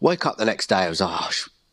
Wake up the next day, I was, oh,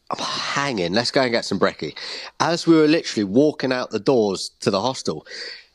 I'm hanging. Let's go and get some brekkie. As we were literally walking out the doors to the hostel,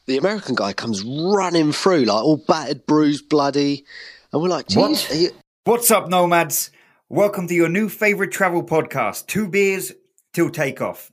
the American guy comes running through, like all battered, bruised, bloody. And we're like, What? You-" What's up, nomads? Welcome to your new favorite travel podcast, Two Beers Till Takeoff.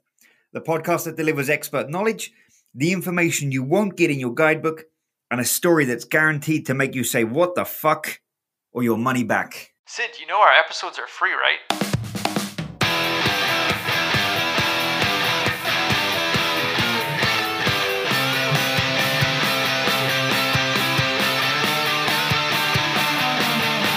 The podcast that delivers expert knowledge, the information you won't get in your guidebook, and a story that's guaranteed to make you say, What the fuck? or your money back. Sid, you know our episodes are free, right?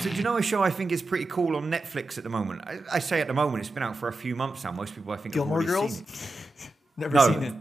So, do you know a show I think is pretty cool on Netflix at the moment? I, I say at the moment, it's been out for a few months now. Most people, I think, Gilmore have already Girls? seen it. Never No. seen it.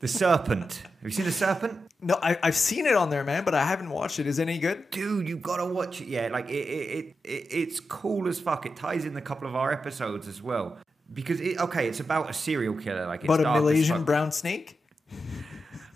The Serpent. Have you seen The Serpent? No, I, I've seen it on there, man, but I haven't watched it. Is it any good? dude, you gotta watch it. Yeah, like it, it, it, it, it's cool as fuck. It ties in a couple of our episodes as well because it, okay, it's about a serial killer. Like it's About a Malaysian brown snake?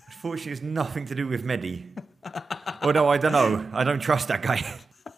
Unfortunately, it's nothing to do with Medi. Although I don't know, I don't trust that guy.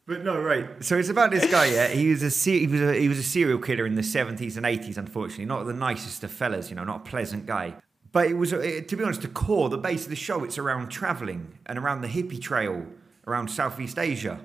But no, right. So it's about this guy. Yeah, he was a he was a he was a serial killer in the seventies and eighties. Unfortunately, not the nicest of fellas. You know, not a pleasant guy. But it was, uh, to be honest, the core, the base of the show. It's around traveling and around the hippie trail around Southeast Asia.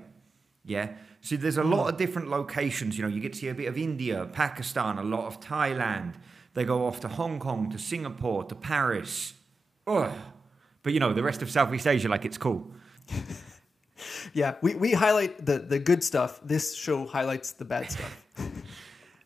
Yeah. So there's a lot of different locations. You know, you get to see a bit of India, Pakistan, a lot of Thailand. They go off to Hong Kong, to Singapore, to Paris. Ugh. But you know, the rest of Southeast Asia, like it's cool. Yeah, we, we highlight the, the good stuff. This show highlights the bad stuff.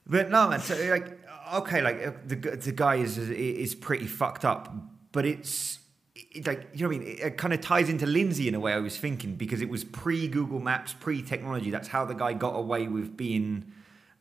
But no, man. So like, okay, like uh, the the guy is is pretty fucked up, but it's. It, like you know what I mean, it, kind of ties into Lindsay in a way. I was thinking because it was pre Google Maps, pre technology. That's how the guy got away with being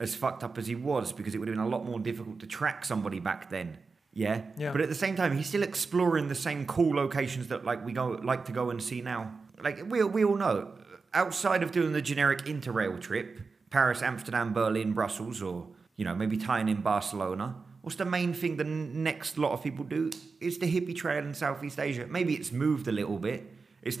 as fucked up as he was because it would have been a lot more difficult to track somebody back then. Yeah. Yeah. But at the same time, he's still exploring the same cool locations that like we go like to go and see now. Like we we all know, outside of doing the generic interrail trip, Paris, Amsterdam, Berlin, Brussels, or you know maybe tying in Barcelona. What's the main thing the next lot of people do? Is the hippie trail in Southeast Asia. Maybe it's moved a little bit. It's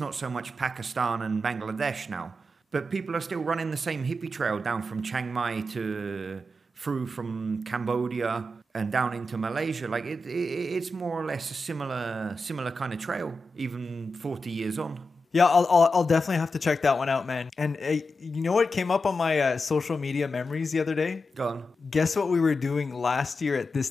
not so much Pakistan and Bangladesh now, but people are still running the same hippie trail down from Chiang Mai to through from Cambodia and down into Malaysia. Like it, it it's more or less a similar similar kind of trail, even forty years on. Yeah, I'll, I'll, I'll definitely have to check that one out, man. And uh, you know what came up on my uh, social media memories the other day? Go on. Guess what we were doing last year at this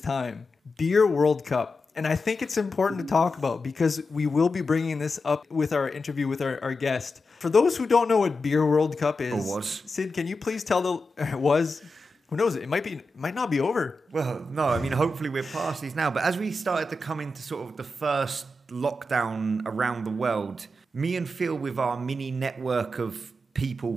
time? Beer World Cup. And I think it's important to talk about because we will be bringing this up with our interview with our, our guest. For those who don't know what Beer World Cup is, Or was. Sid, can you please tell the was? Who knows? It might be, it might not be over. Well, no, I mean, hopefully we're past these now. But as we started to come into sort of the first lockdown around the world, me and Phil, with our mini network of people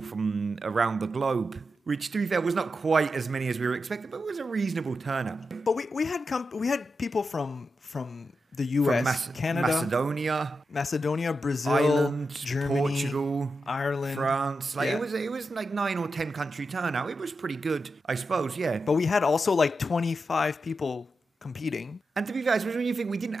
from around the globe, which to be fair was not quite as many as we were expecting, but it was a reasonable turnout. But we, we had comp- we had people from from the From U.S., Canada, Macedonia, Macedonia, Brazil, Ireland, Germany, Portugal, Ireland, France. Like Yeah. it was, it was like nine or ten country turnout. It was pretty good, I suppose. Yeah. But we had also like 25 people competing. And to be fair, especially when you think we didn't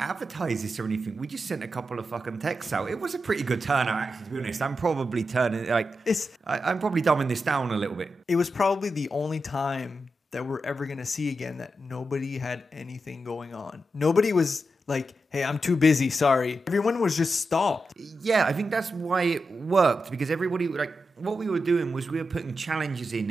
advertise this or anything, we just sent a couple of fucking texts out. It was a pretty good turnout, actually. To be honest, I'm probably turning like It's I, I'm probably dumbing this down a little bit. it was probably the only time that we're ever gonna see again that nobody had anything going on. Nobody was like, "Hey, I'm too busy. Sorry." Everyone was just stopped. Yeah, I think that's why it worked because everybody like what we were doing was we were putting challenges in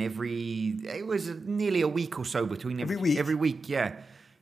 every. It was nearly a week or so between Every week. Every week, yeah.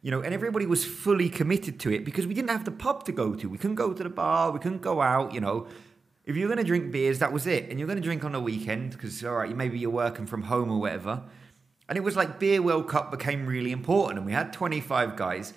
You know, and everybody was fully committed to it because we didn't have the pub to go to. We couldn't go to the bar. We couldn't go out. You know, if you're going to drink beers, that was it. And you're going to drink on the weekend because all right, maybe you're working from home or whatever. And it was like beer World Cup became really important, and we had 25 guys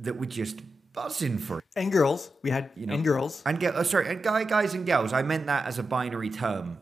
that were just buzzing for it. And girls, we had You know, and girls. and get, oh, sorry, and guy, guys and girls. I meant that as a binary term.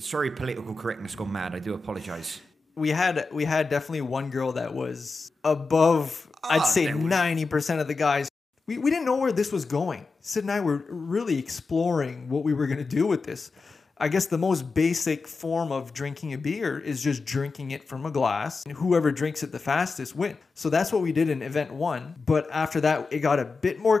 Sorry, political correctness gone mad. I do apologize. We had we had definitely one girl that was above. I'd Ah, say ninety percent of the guys. We, we didn't know where this was going. Sid and I were really exploring what we were going to do with this. I guess the most basic form of drinking a beer is just drinking it from a glass. And whoever drinks it the fastest win. So that's what we did in event one. But after that, it got a bit more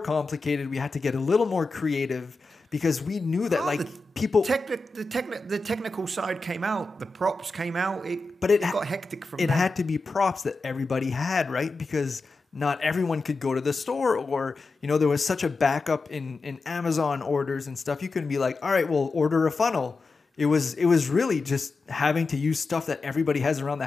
complicated. We had to get a little more creative because we knew that Oh, like the people Techni- the, techni- the technical side came out, the props came out. It, but it ha- got hectic from it there. had to be props that everybody had right because not everyone could go to the store or you know there was such a backup in in amazon orders and stuff you couldn't be like all right well order a funnel it was it was really just having to use stuff that everybody has around the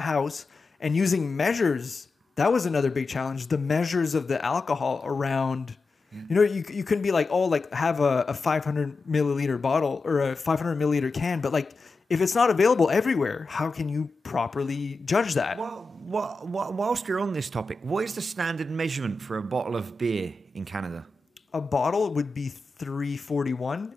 house and using measures that was another big challenge the measures of the alcohol around you know you, you couldn't be like oh like have a, a 500 milliliter bottle or a 500 milliliter can but like if it's not available everywhere how can you properly judge that Well, wha- whilst you're on this topic, what is the standard measurement for a bottle of beer in Canada? a bottle would be 341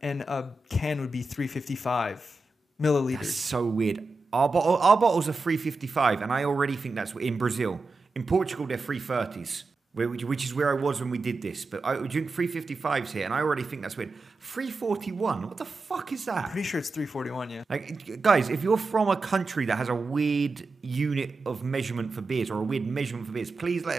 and a can would be 355 milliliters That's so weird. Our, bottle, our bottles are 355, and I already think that's in Brazil. In Portugal, they're 330s, which, which is where I was when we did this. But I drink 355s here, and I already think that's weird. 341? What the fuck is that? pretty sure it's 341 yeah Like, guys, if you're from a country that has a weird unit of measurement for beers or a weird measurement for beers, please let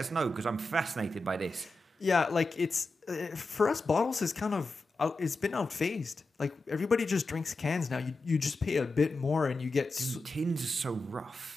us know because I'm fascinated by this. yeah like it's uh, for us bottles is kind of out, it's been outphased like everybody just drinks cans now you, you just pay a bit more and you get s- Tins are so rough.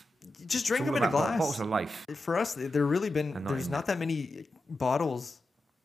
Just drink them in a glass Bottles of life. for us there really been Annoying. there's not that many bottles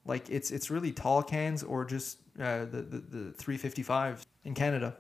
like it's it's really tall cans or just uh, the, the the 355 in canada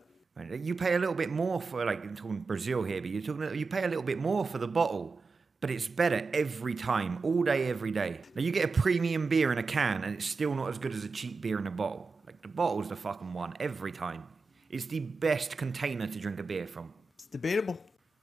You pay a little bit more for like you're talking Brazil here, but you're talking you pay a little bit more for the bottle, but it's better every time, all day, every day. Now you get a premium beer in a can, and it's still not as good as a cheap beer in a bottle. Like the bottle's the fucking one every time. It's the best container to drink a beer from. It's debatable.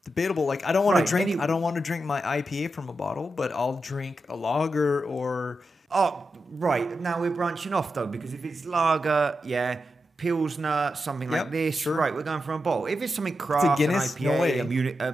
Debatable. Like I don't want Right, to drink. I don't want to drink my IPA from a bottle, but I'll drink a lager or Oh, right. Now we're branching off though, because if it's lager, yeah, pilsner, something Yep, like this, sure. right? We're going for a bottle. If it's something craft, Guinness? an No IPA, way. a Munich, a,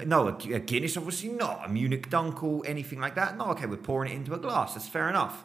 a, no, a Guinness, obviously not. A Munich Dunkel, anything like that. No, okay, we're pouring it into a glass. That's fair enough.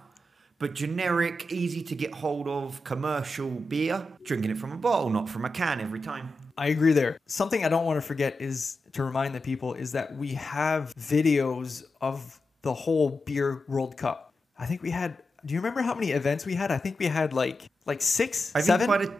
But generic, easy to get hold of commercial beer, drinking it from a bottle, not from a can every time. I agree there. Something I don't want to forget is to remind the people is that we have videos of the whole beer World Cup. I think we had. Do you remember how many events we had? I think we had like like six, I seven. think by the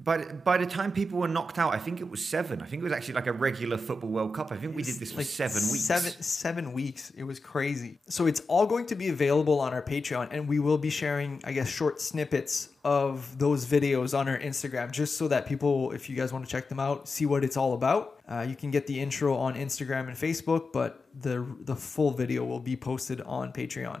by, the- by the time people were knocked out, I think it was seven. I think it was actually like a regular football World Cup. I think we did this for like seven weeks. Seven seven weeks. It was crazy. So it's all going to be available on our Patreon, and we will be sharing, I guess, short snippets of those videos on our Instagram, just so that people, if you guys want to check them out, see what it's all about. Uh, you can get the intro on Instagram and Facebook, but the the full video will be posted on Patreon.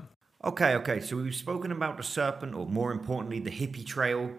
Okay, okay. So we've spoken about the serpent, or more importantly, the hippie trail,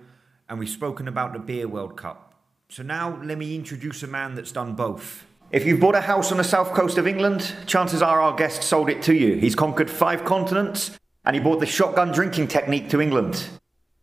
and we've spoken about the beer World Cup. So now let me introduce a man that's done both. If you've bought a house on the south coast of England, chances are our guest sold it to you. He's conquered five continents, and he brought the shotgun drinking technique to England.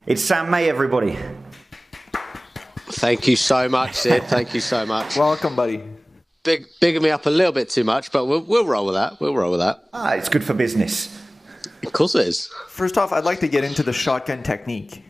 It's Sam May, everybody. Thank you so much, Sid. Thank you so much. Welcome, buddy. Big, bigging me up a little bit too much, but we'll, we'll roll with that. We'll roll with that. Ah, it's good for business. Of course it is. First off, I'd like to get into the shotgun technique.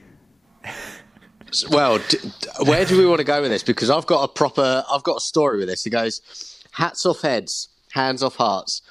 Well, d- d- where do we want to go with this? Because I've got a proper, I've got a story with this. It goes, hats off heads, hands off hearts.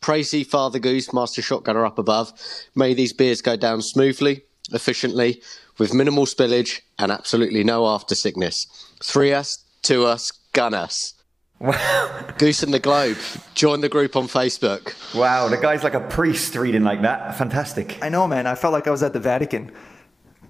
Praise ye Father Goose, Master Shotgunner up above. May these beers go down smoothly, efficiently, with minimal spillage and absolutely no after sickness. Three us, two us, gun us. Wow. Goosing the Globe. Join the group on Facebook. Wow, the guy's like a priest reading like that. Fantastic. I know, man. I felt like I was at the Vatican.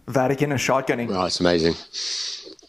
Vatican and shotgunning. Oh, it's amazing.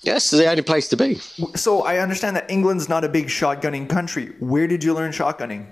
Yes, it's the only place to be. So I understand that England's not a big shotgunning country. Where did you learn shotgunning?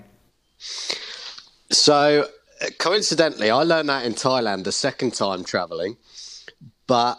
So, coincidentally, I learned that in Thailand the second time traveling, but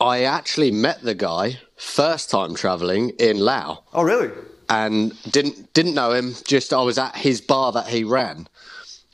I actually met the guy first time traveling in Laos Oh, really? and didn't didn't know him. Just I was at his bar that he ran.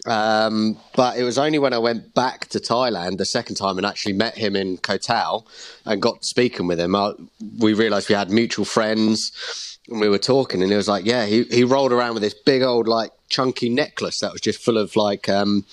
Um, but it was only when I went back to Thailand the second time and actually met him in Koh Tao and got speaking with him. I, we realised we had mutual friends and we were talking and he was like, yeah, he, he rolled around with this big old like chunky necklace that was just full of like um,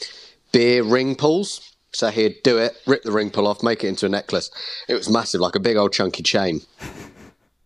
beer ring pulls. So he'd do it, rip the ring pull off, make it into a necklace. It was massive, like a big old chunky chain.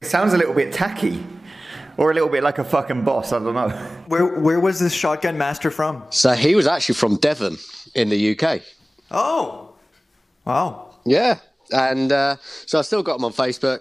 It sounds a little bit tacky. Or a little bit like a fucking boss, I don't know. Where Where was this shotgun master from? So he was actually from Devon in the UK. Oh, wow. Yeah. And uh, so I still got him on Facebook.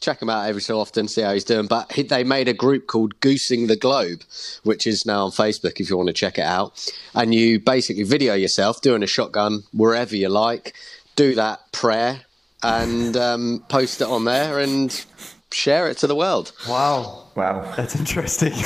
Check him out every so often, see how he's doing. But he, they made a group called Goosing the Globe, which is now on Facebook if you want to check it out. And you basically video yourself doing a shotgun wherever you like, do that prayer, and um, post it on there and share it to the world. Wow, Wow. that's interesting.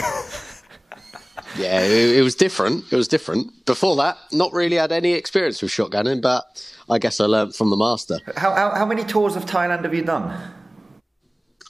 Yeah, it, it was different. It was different. Before that, not really had any experience with shotgunning, but I guess I learnt from the master. How, how, how many tours of Thailand have you done?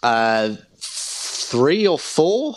Uh, three or four?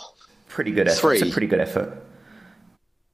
Pretty good effort. Three. It's a pretty good effort.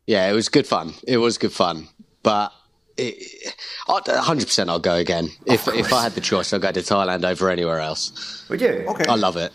Yeah, it was good fun. It was good fun, but. It, 100% I'll go again. If, if I had the choice, I'd go to Thailand over anywhere else. Would you? Okay. I love it.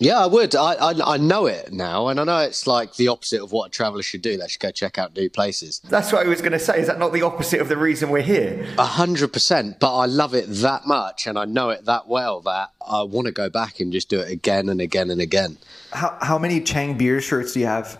Yeah, I would. I, I I know it now, and I know it's like the opposite of what a traveller should do. They should go check out new places. That's what I was going to say. Is that not the opposite of the reason we're here? A hundred percent. But I love it that much, and I know it that well that I want to go back and just do it again and again and again. how how many Chang beer shirts do you have?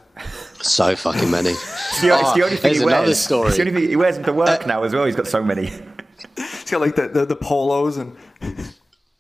So fucking many. It's the, it's the only thing there's he wears. another story. Uh, It's the only thing he wears them to work now as well. He's got so many. He's got like the, the, the polos and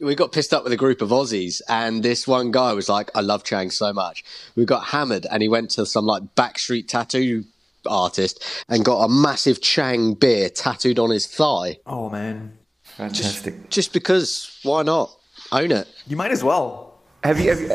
we got pissed up with a group of Aussies, and this one guy was like, "I love Chang so much." We got hammered, and he went to some like backstreet tattoo artist and got a massive Chang beer tattooed on his thigh, oh man, Fantastic. just because. Why not own it? you might as well. Have you? Have you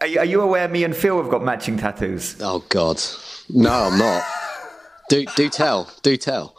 are, you are you aware me and Phil have got matching tattoos? Oh God, no, I'm not. do do tell, do tell.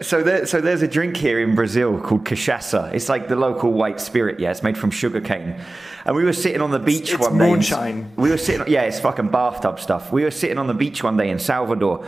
So there, so there's a drink here in Brazil called cachaça. It's like the local white spirit. Yeah, it's made from sugarcane. And we were sitting on the beach it's one day. moonshine. We were sitting. Yeah, it's fucking bathtub stuff. We were sitting on the beach one day in Salvador,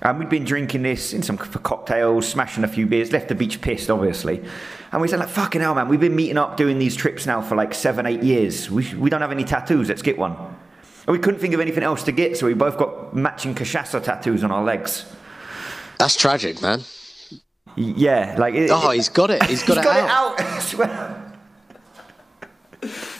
and we'd been drinking this in some for cocktails, smashing a few beers. Left the beach pissed, obviously. And we said like, "Fucking hell, man! We've been meeting up doing these trips now for like seven, eight years. We we don't have any tattoos. Let's get one." And we couldn't think of anything else to get, so we both got matching cachaça tattoos on our legs. That's tragic, man. Yeah, like it, Oh, he's got it. He's got, He's it, got out. it out. I swear.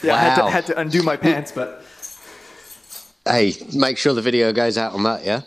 Yeah, I had to, had to undo my pants, but Hey, make sure the video goes out on that, yeah?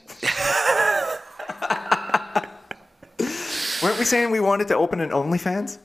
weren't we saying we wanted to open an OnlyFans?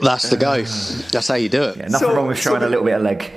That's the go. That's how you do it. Yeah, nothing So- wrong with so showing the- a little bit of leg.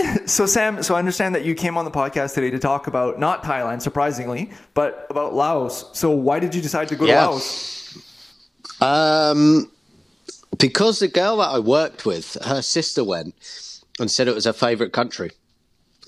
So Sam, so I understand that you came on the podcast today to talk about not Thailand, surprisingly, but about Laos. So why did you decide to go Yeah. to Laos? Um, because the girl that I worked with, her sister went and said it was her favourite country.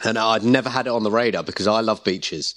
And I'd never had it on the radar because I love beaches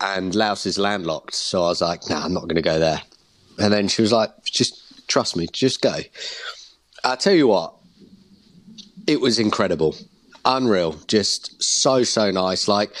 and Laos is landlocked. So I was like, nah, I'm not going to go there. And then she was like, just trust me, just go. I tell you what, it was incredible, unreal, just so so nice. Like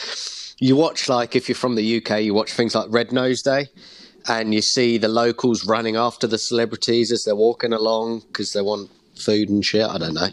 you watch, like if you're from the UK, you watch things like Red Nose Day, and you see the locals running after the celebrities as they're walking along because they want food and shit. I don't know.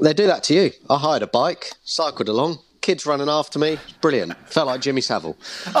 They do that to you. I hired a bike, cycled along, kids running after me. Brilliant. Felt like Jimmy Savile.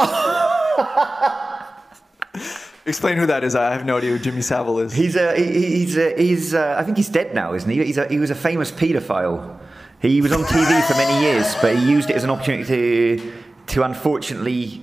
Explain who that is. I have no idea who Jimmy Savile is. He's a he- he's a, he's a, I think he's dead now, isn't he? He's a, he was a famous paedophile. He was on TV for many years, but he used it as an opportunity to to unfortunately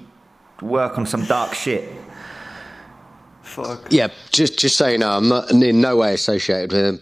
work on some dark shit. Fuck. Yeah, just just so you know, I'm not in no way associated with him.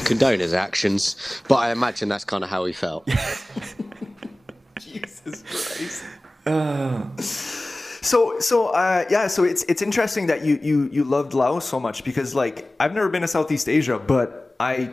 Condone his actions, but I imagine that's kind of how he felt. Jesus Christ. So so uh, yeah, so it's it's interesting that you you you loved Laos so much because like I've never been to Southeast Asia, but I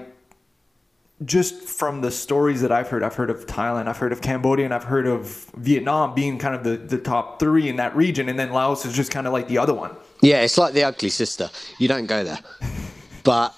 just from the stories that I've heard, I've heard of Thailand, I've heard of Cambodia, and I've heard of Vietnam being kind of the, the top three in that region, and then Laos is just kind of like the other one. Yeah, it's like the ugly sister. You don't go there, but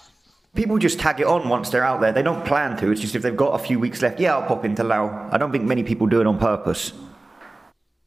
People just tag it on once they're out there. They don't plan to. It's just if they've got a few weeks left, yeah, I'll pop into Lao. I don't think many people do it on purpose.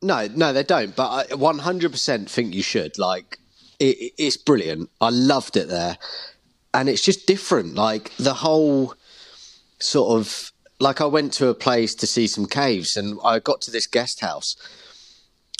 No, no, they don't. But I 100% think you should. Like, it, it's brilliant. I loved it there. And it's just different. Like, the whole sort of. Like, I went to a place to see some caves and I got to this guest house.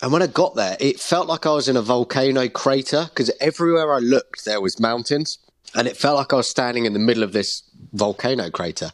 And when I got there, it felt like I was in a volcano crater because everywhere I looked, there was mountains. And it felt like I was standing in the middle of this volcano crater.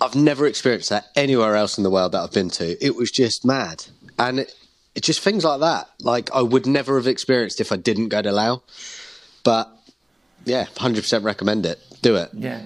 I've never experienced that anywhere else in the world that I've been to. It was just mad. And it, it's just things like that. Like I would never have experienced if I didn't go to Laos. But Yeah, hundred percent recommend it. Do it. Yeah.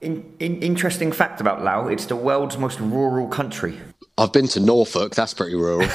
In, in, interesting fact about Laos: it's the world's most rural country. I've been to Norfolk. That's pretty rural.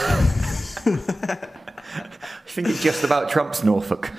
I think it's just about Trump's Norfolk.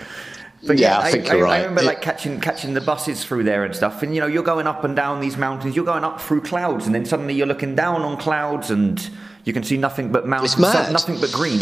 But Yeah, I think you're right. I, remember It- like catching catching the buses through there and stuff, and you know you're going up and down these mountains, you're going up through clouds, and then suddenly you're looking down on clouds, and you can see nothing but mountains, nothing but green,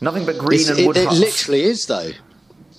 nothing but green It's- and wood it huts. literally is though.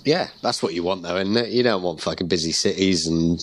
Yeah, that's what you want though, isn't it? You don't want fucking busy cities and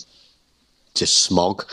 just smog.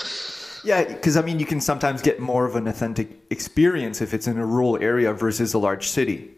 Yeah, because I mean, you can sometimes get more of an authentic experience if it's in a rural area versus a large city.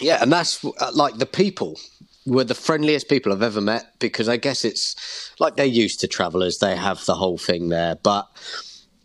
Yeah, and that's uh, like the people were the friendliest people I've ever met because I guess it's like they're used to travelers. They have the whole thing there, but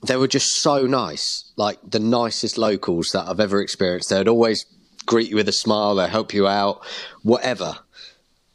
they were just so nice. Like the nicest locals that I've ever experienced. They'd always greet you with a smile. they'd help you out, whatever.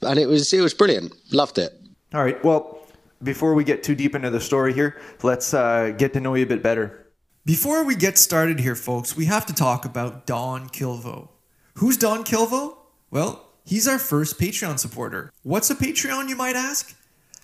And it was it was brilliant. Loved it. All right. Well, before we get too deep into the story here, let's uh, get to know you a bit better. Before we get started here, folks, we have to talk about Don Kilvo. Who's Don Kilvo? Well, he's our first Patreon supporter. What's a Patreon, you might ask?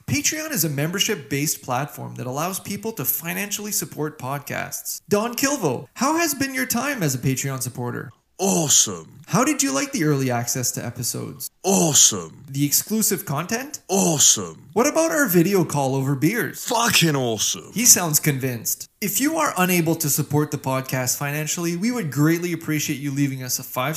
Patreon is a membership based platform that allows people to financially support podcasts. Don Kilvo, how has been your time as a Patreon supporter? Awesome. How did you like the early access to episodes? Awesome. The exclusive content? Awesome. What about our video call over beers? Fucking awesome. He sounds convinced. If you are unable to support the podcast financially, we would greatly appreciate you leaving us a five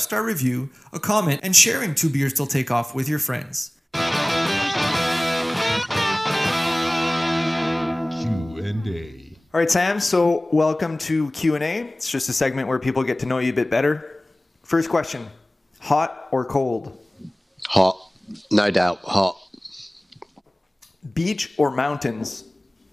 star review, a comment, and sharing Two Beers Till Take Off with your friends. Q&A. All right, Sam. So, welcome to Q and A. It's just a segment where people get to know you a bit better. First question: Hot or cold? Hot, no doubt. Hot. Beach or mountains?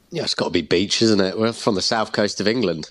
Yeah, it's got to be beach, isn't it? We're from the south coast of England.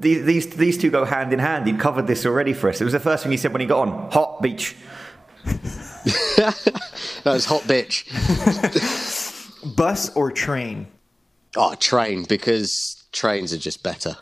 These, these these two go hand in hand. He covered this already for us. It was the first thing he said when he got on. Hot beach. that was hot bitch. Bus or train? Oh, train because trains are just better.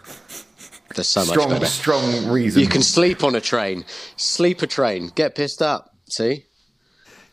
They're so much Strong better. strong reason. You can sleep on a train. Sleep a train. Get pissed up. See?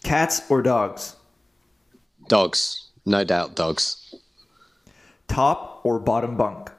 Cats or dogs? Dogs. No doubt dogs. Top or bottom bunk?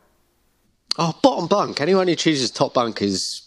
Oh, bottom bunk. Anyone who chooses top bunk is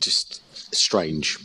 just strange.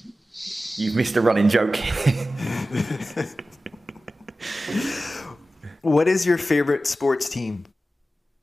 You've missed a running joke. What is your favorite sports team?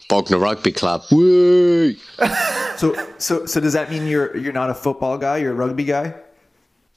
Bognor Rugby Club. Woo! So, so, so does that mean you're you're not a football guy? You're a rugby guy?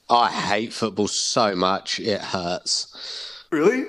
I hate football so much. It hurts. Really?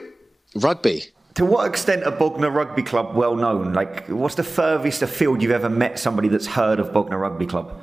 Rugby. to what extent are Bognor Rugby Club well known? Like, what's the furthest afield you've ever met somebody that's heard of Bognor Rugby Club?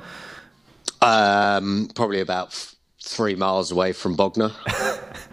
Um, probably about f- three miles away from Bognor.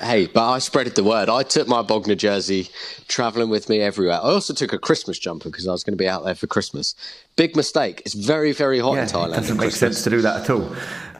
hey, but I spreaded the word. I took my Bognor jersey travelling with me everywhere. I also took a Christmas jumper because I was going to be out there for Christmas. Big mistake. It's very, very hot in Thailand. it doesn't make sense to do that at all.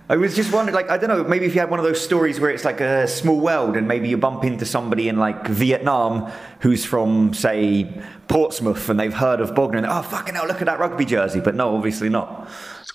I was just wondering, like, I don't know, maybe if you had one of those stories where it's like a small world and maybe you bump into somebody in like Vietnam who's from, say, Portsmouth and they've heard of Bognor and, oh, fucking hell, look at that rugby jersey. But no, obviously not.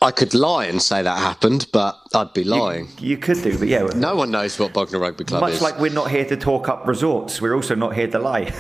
I could lie and say that happened, but I'd be lying. You could do, but yeah. No one knows what Bognor Rugby Club Much is. Much like we're not here to talk up resorts, we're also not here to lie.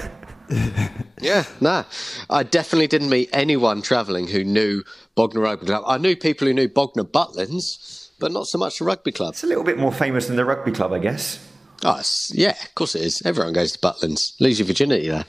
Yeah, nah. I definitely didn't meet anyone travelling who knew Bognor Rugby Club. I knew people who knew Bognor Butlins, but not so much the rugby club. It's a little bit more famous than the rugby club, I guess. Oh, yeah, of course it is. Everyone goes to Butlins. Lose your virginity there.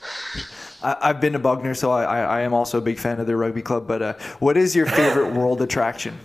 I, I've been to Bognor, so I, I, I am also a big fan of their rugby club. But uh, what is your favorite world attraction?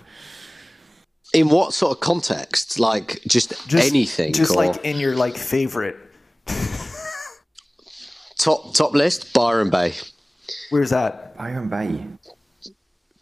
In what sort of context? Like just, Just anything? Just or like in your like favorite. top top list? Byron Bay. Where's that? Byron Bay,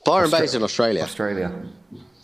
Byron Bay is in Australia. Australia.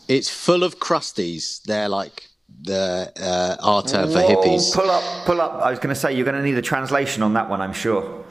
It's full of crusties. They're like the uh, our term for hippies. Pull up, pull up. I was going to say you're going to need a translation on that one, I'm sure.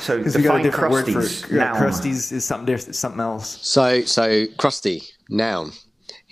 So Because we got a define different word crusties. for yeah, noun. crusties is something different, something else. So, so crusty, noun,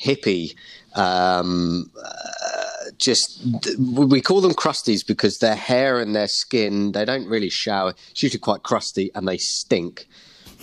hippie. Um, uh, just we call them crusties because their hair and their skin they don't really shower. It's usually quite crusty and they stink.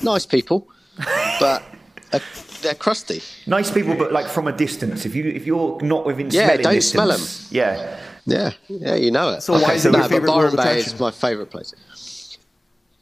Nice people, but uh, they're crusty. Nice people, but like from a distance. If you if you're not within Yeah, smelling don't distance, smell 'em. Yeah, Yeah, yeah, you know it. So why is it No, your favorite Byron Bay is my favourite place.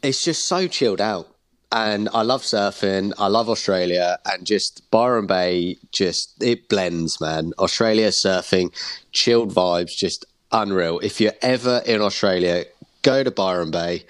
It's just so chilled out, and I love surfing. I love Australia, and just Byron Bay, just it blends, man. Australia surfing, chilled vibes, just unreal. If you're ever in Australia, go to Byron Bay.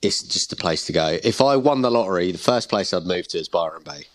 It's just the place to go. If I won the lottery, the first place I'd move to is Byron Bay.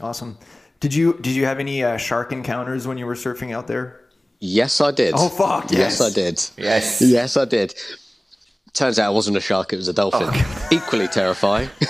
Awesome. Did you did you have any uh, shark encounters when you were surfing out there? Yes, I did. Oh, fuck, Yes, yes. I did. Yes. Yes, I did. Turns out it wasn't a shark; it was a dolphin. Oh, Equally terrifying.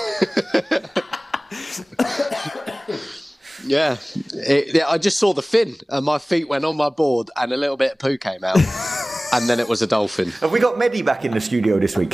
yeah. It- yeah, I just saw the fin, and my feet went on my board, and a little bit of poo came out, and then it was a dolphin. Have we got Medi back in the studio this week?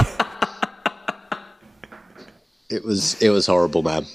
It was it was horrible, man.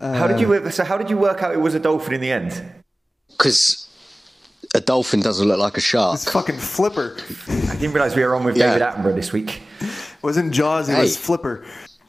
how did you so how did you work out it was a dolphin in the end? Because a dolphin doesn't look like a shark. It's fucking Flipper. I didn't realise we were on with Yeah. David Attenborough this week. It wasn't Jaws. It was Flipper.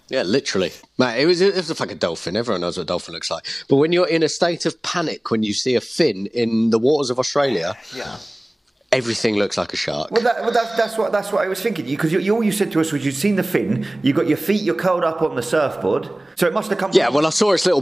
Yeah, literally. Man, it was it was like a dolphin. Everyone knows what a dolphin looks like. But when you're in a state of panic when you see a fin in the waters of Australia, Yeah. everything looks like a shark. Well, that, well that's, that's what that's what I was thinking. Because you, you, all you said to us was you'd seen the fin, you got your feet, you're curled up on the surfboard, so it must have come. Yeah, well, I saw its little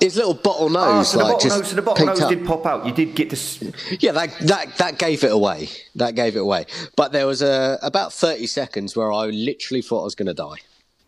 its little bottle Oh, nose, so the like bottle just nose, so the bottle nose up. did pop out. You did get to. s- Yeah, that that that gave it away. That gave it away. But there was a about thirty seconds where I literally thought I was going to die.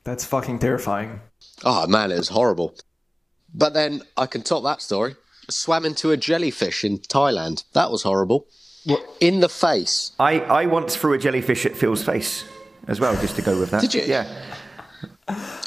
That's fucking terrifying. Oh man, it was horrible. But then I can top that story. Swam into a jellyfish in Thailand. That was horrible. What? In the face. I, I once threw a jellyfish at Phil's face as well, just to go with that. Did you? Yeah.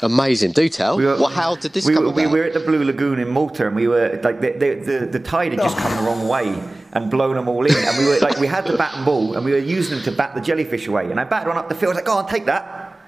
Amazing. Do tell. We were- well, how did this we, come we were at the Blue Lagoon in Malta, and we were like the the, the, the tide had just oh. come the wrong way and blown them all in, and we were like we had the bat and ball, and we were using them to bat the jellyfish away, and I batted one up the field. I was like, "Go on, take that,"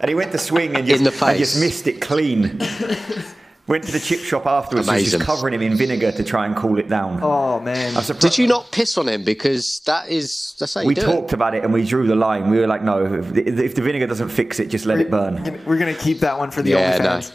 and he went to swing and just, and just missed it clean. went to the chip shop afterwards, and was just covering him in vinegar to try and cool it down. Oh man. I'm surprised. Did you not piss on him? Because that is that's how you We do talked about it and we drew the line. We were like, no, if the, if the vinegar doesn't fix it, just let it burn. We're gonna keep that one for the Yeah, no. OnlyFans.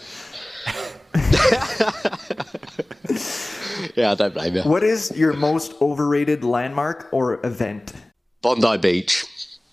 it. Yeah, I don't blame you. What is your most overrated landmark or event? Bondi Beach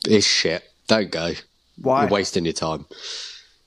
is shit. Don't go. Why? You're wasting your time.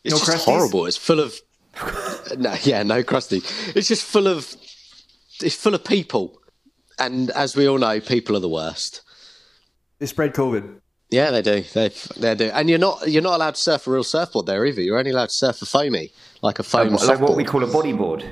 It's No just crusties? horrible. It's full of no, yeah, no crusty. It's just full of it's full of people, and as we all know, people are the worst. They spread COVID. Yeah, they do. They they do. And you're not you're not allowed to surf a real surfboard there either. You're only allowed to surf a foamy, like a foam Like, like what we call a bodyboard.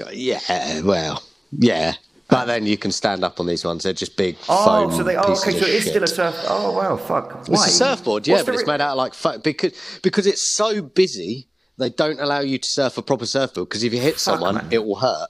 Uh, yeah, well, yeah. But then you can stand up on these ones. They're just big Oh, foam so they. Oh, pieces okay. So of it is still a shit. surf. Oh, wow. Fuck. Why? It's a surfboard, yeah, What's but the it's re- made out of like fo- because because it's so busy. They don't allow you to surf a proper surfboard because if you hit someone, man. it will hurt.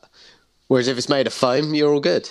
Whereas if it's made of foam, you're all good.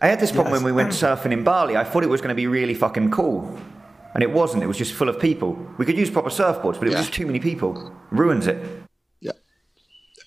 I had this problem when we went surfing in Bali. I thought it was going to be really fucking cool, and it wasn't. It was just full of people. We could use proper surfboards, but it was just too many people. Ruins it. Yeah.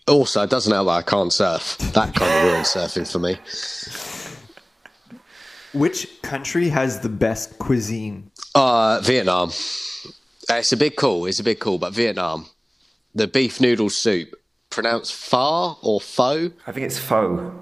Also, it doesn't help that I can't surf. That kind of ruins surfing for me. Which country has the best cuisine? Uh, Vietnam. It's a big call. It's a big call, but Vietnam. The beef noodle soup, pronounced pho or pho. I think it's faux.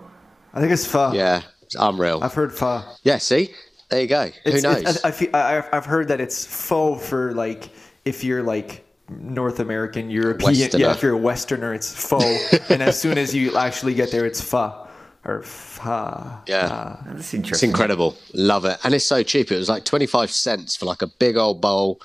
I think it's pho. Yeah, it's unreal. I've heard pho. Yeah, see, there you go. Who knows? I, I feel, I, I've heard that it's faux for like if you're like North American, European. Westerner. Yeah, if you're a Westerner, it's faux. and as soon as you actually get there, it's pho or pho. yeah. Ah, that's It's incredible. Love it. And it's so cheap. It was like 25 cents for like a big old bowl.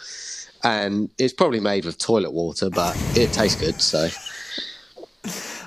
And it's probably made with toilet water, but it tastes good. So,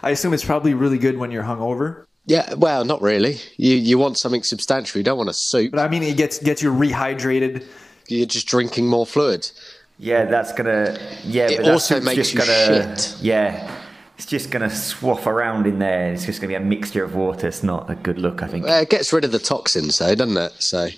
I assume it's probably really good when you're hungover. yeah, well, not really. You you want something substantial. You don't want a soup. But I mean, it gets gets you rehydrated. You're just drinking more fluid. Yeah, that's gonna. Yeah, It but also soup's makes just you gonna, shit. Yeah, it's just gonna swaff around in there. It's just gonna be a mixture of water. It's not a good look, I think. Uh, it gets rid of the toxins, though, doesn't it? So,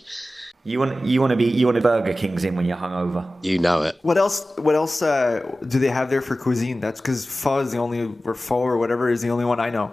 You want you want to be you want a Burger Kings in when you're hungover. you know it. What else? What else uh, do they have there for cuisine? That's because pho is the only or pho or whatever is the only one I know.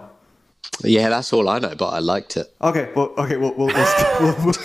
Yeah, that's all I know, but I liked it. Okay, well, okay, we'll we'll, we'll, we'll, we'll.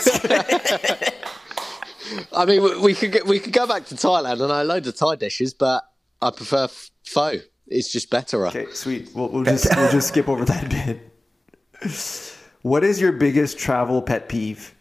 I mean, we, we could get, we could go back to Thailand and I loads of Thai dishes, but I prefer f- pho. It's just better. Okay, sweet. We'll, we'll just we'll just skip over that bit. What is your biggest travel pet peeve?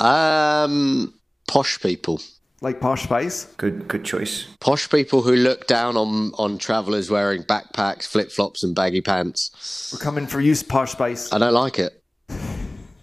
Um, posh people. Like Posh Spice? Good, good choice. Posh people who look down on, on travellers wearing backpacks, flip flops, and baggy pants. We're coming for you, Posh Spice. I don't like it.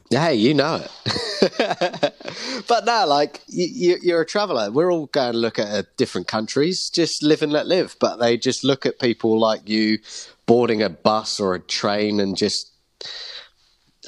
Hey, you know it. but now, like you, you, you're a traveller. We're all going to look at uh, different countries. Just live and let live. But they just look at people like you boarding a bus or a train and just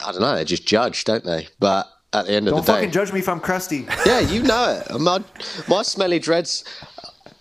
I don't know. They just judge, don't they? But at the end Don't of the day, Don't fucking judge me if I'm crusty. yeah, you know it. My, my smelly dreads,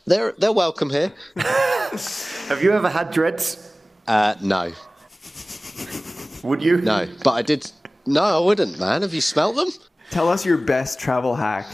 they're they're welcome here. Have you ever had dreads? Uh, no, Would you? no, but I did. No, I wouldn't, man. Have you smelt them? Tell us your best travel hack.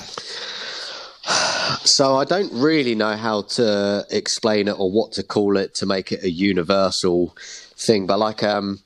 So I don't really know how to explain it or what to call it to make it a universal thing. But like um,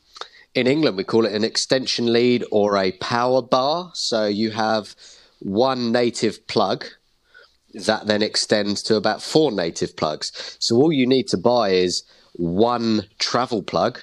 in England, we call it an extension lead or a power bar. So you have one native plug that then extends to about four native plugs. So all you need to buy is one travel plug,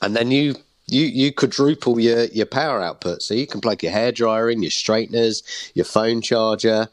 and then you you you quadruple your your power output. So you can plug your hairdryer in, your straighteners, your phone charger,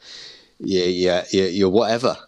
your your your, your whatever.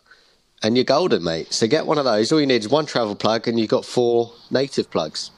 And you're golden, mate. So get one of those. All you need is one travel plug, and you've got four native plugs.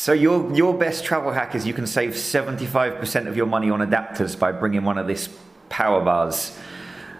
So your your best travel hack is you can save seventy five percent of your money on adapters by bringing one of this power bars.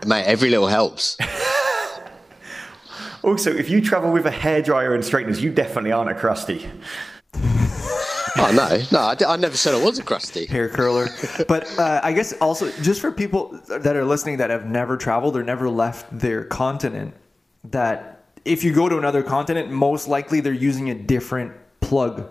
Mate, every little helps. Also, if you travel with a hairdryer and straighteners, you definitely aren't a crusty. oh no, no, I, d- I never said I was a crusty. hair curler. But uh, I guess also just for people that are listening that have never traveled or never left their continent, that if you go to another continent, most likely they're using a different plug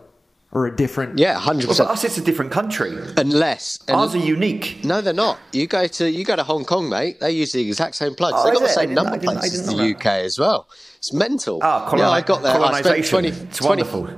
or a different. Yeah, hundred Well, for us, it's a different country. Unless, Ours are unique. No, they're not. You go to you go to Hong Kong, mate. They use the exact same plugs. Oh, They've got the same number I plates as the know UK as well. It's mental. Ah, coloni- yeah, I got there. I spent colonisation. 20, It's 20 wonderful.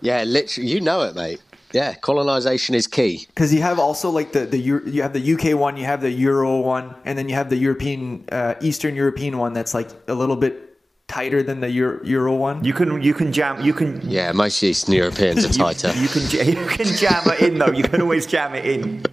Yeah, literally, you know it, mate. Yeah, colonization is key. Because you have also like the the you have the UK one, you have the Euro one, and then you have the European uh, Eastern European one that's like a little bit tighter than the Euro, Euro one. You can you can jam you can Yeah, most Eastern Europeans are tighter. you can you can jam it in though. You can always jam it in.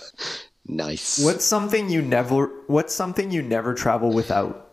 nice. What's something you never What's something you never travel without?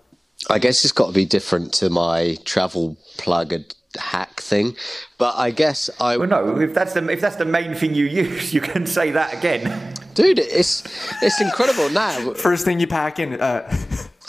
I guess it's got to be different to my travel plug and hack thing, but I guess I Well, no, if that's the if that's the main thing you use, you can say that again. dude, it's it's incredible now. First thing you pack in. Uh,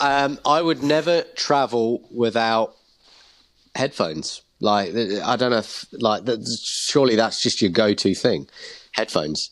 Um, I would never travel without headphones. Like I don't know, if, like that, surely that's just your go-to thing, headphones,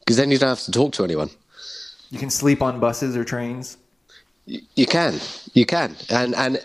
because then you don't have to talk to anyone. you can sleep on buses or trains. You can, you can, and and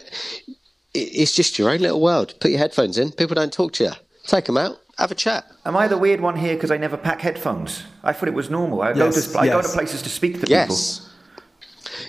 it's just your own little world. Put your headphones in. People don't talk to you. Take them out. Have a chat. Am I the weird one here because I never pack headphones? I thought it was normal. I, Yes, go, to, I go to places to speak to people.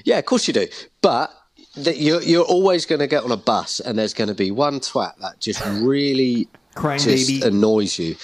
Yeah, of course you do. But that you're you're always going to get on a bus, and there's going to be one twat that just really Crying just baby. annoys you.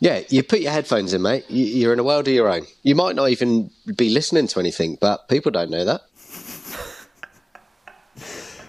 Yeah, you put your headphones in, mate. You- You're in a world of your own. You might not even be listening to anything, but people don't know that.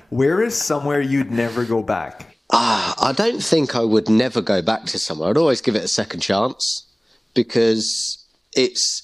Where is somewhere you'd never go back? Ah, I don't think I would never go back to somewhere. I'd always give it a second chance because it's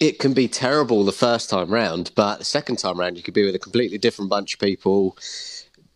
it can be terrible the first time round, but the second time round you could be with a completely different bunch of people,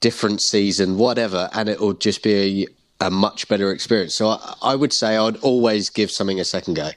different season, whatever, and it will just be a, a much better experience. So I, I would say I'd always give something a second go.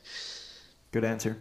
Good answer.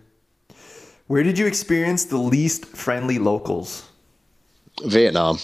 Where did you experience the least friendly locals? Vietnam,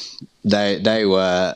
they they were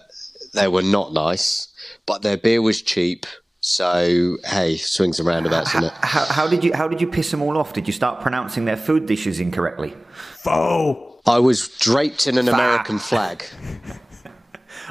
they were not nice, but their beer was cheap. So hey, swings and roundabouts, isn't it? How, how did you how did you piss them all off? Did you start pronouncing their food dishes incorrectly? Foe. I was draped in an American flag.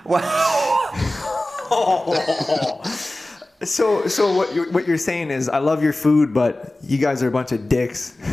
So, so what you're, what you're saying is, I love your food, but you guys are a bunch of dicks.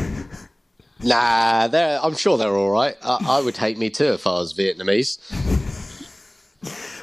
Nah, they're, I'm sure they're all right. I, I would hate me too if I was Vietnamese.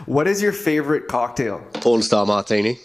What is your favorite cocktail? Porn star martini.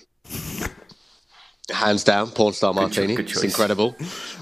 Hands down, porn star martini. good It's choice. incredible.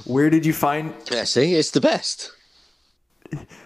Where did you find Yeah, see, it's the best.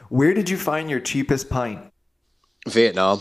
Where did you find your cheapest pint? Vietnam.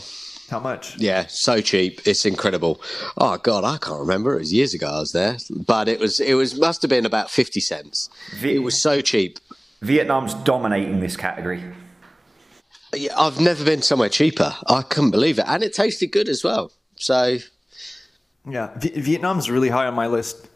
How much? Yeah, so cheap. It's incredible. Oh god, I can't remember. It was years ago I was there, but it was it was must have been about fifty cents. Vi- It was so cheap. Vietnam's dominating this category. Yeah, I've never been somewhere cheaper. I couldn't believe it, and it tasted good as well. So Yeah, v- Vietnam's really high on my list.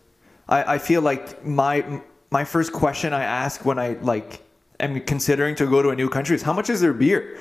I, I feel like my my first question I ask when I like am considering to go to a new country is how much is their beer?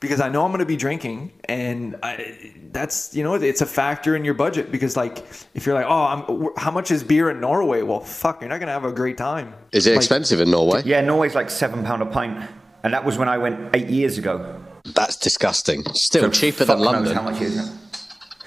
Because I know I'm going to be drinking, and I, that's you know it's a factor in your budget. Because like if you're like, oh, I'm, how much is beer in Norway? Well, fuck, you're not going to have a great time. is it Like, expensive in Norway? Yeah, Norway's like seven pound a pint, and that was when I went eight years ago. That's disgusting. Still So cheaper fuck than knows London. How much it is?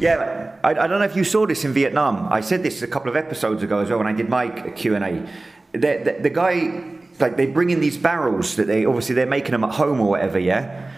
yeah, I, I don't know if you saw this in Vietnam. I said this a couple of episodes ago as well when I did my Q and A. The, the, the guy, like, they bring in these barrels that they obviously they're making them at home or whatever, yeah.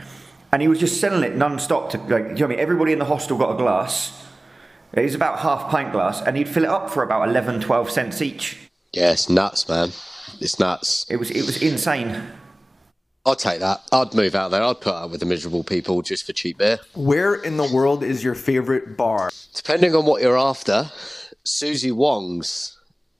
And he was just selling it non-stop to like, you know what I mean? Everybody in the hostel got a glass. It was about half pint glass, and he'd fill it up for about 11, 12 cents each. Yeah, it's nuts, man. It's nuts. It was it was insane. I'd take that. I'd move out there. I'd put up with the miserable people just for cheap beer. Where in the world is your favorite bar? Depending on what you're after, Susie Wong's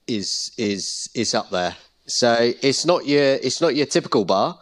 is is is up there. So it's not your it's not your typical bar.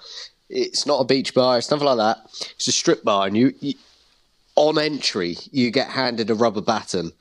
It's not a beach bar. It's nothing like that. It's a strip bar, and you, you on entry you get handed a rubber baton,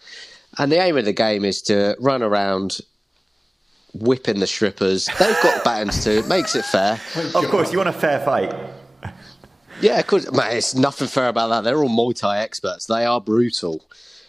and the aim of the game is to run around. Whipping the strippers, they've got batons too. It makes it fair. Of course, you want a fair fight. Yeah, of course, mate. It's nothing fair about that. They're all Muay Thai experts. They are brutal.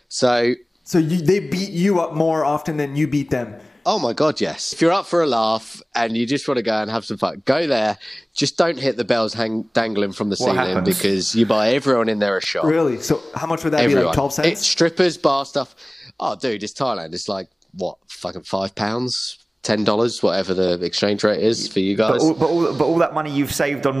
So So you, they beat you up more often than you beat them. Oh my god, yes. If you're up for a laugh and you just want to go and have some fun, go there. Just don't hit the bells hang, dangling from the What ceiling happens? because you buy everyone in there a shot. Really? So how much would that be? Everyone. Like twelve cents? It's strippers, bar stuff. Oh, dude, it's Thailand. It's like what, fucking five pounds, ten dollars, whatever the exchange rate is for you But guys. all, but, all, but all that money you've saved on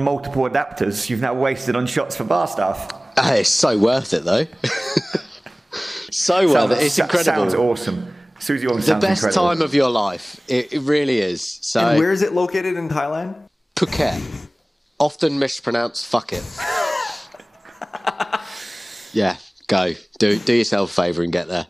multiple adapters, you've now wasted on shots for bar stuff. Ah, it's so worth it though. so worth it. It's incredible. Sounds awesome. Susie Wong the best incredible. time of your life. It, it really is. So and where is it located in Thailand? Phuket. Often mispronounced fuck it. yeah, go. Do do yourself a favour and get there.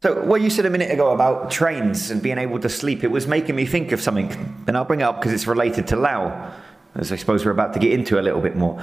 So, what you said a minute ago about trains and being able to sleep, it was making me think of something. And I'll bring it up because it's related to Lao, as I suppose we're about to get into a little bit more.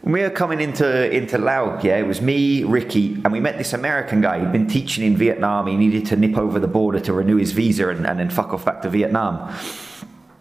When we were coming into, into Lao, yeah, it was me, Ricky, and we met this American guy. He'd been teaching in Vietnam. He needed to nip over the border to renew his visa and, and then fuck off back to Vietnam.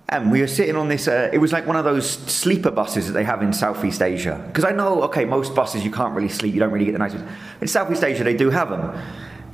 And we were sitting on this, uh, it was like one of those sleeper buses that they have in Southeast Asia. Because I know, okay, most buses you can't really sleep, you don't really get the ones. In Southeast Asia, they do have them.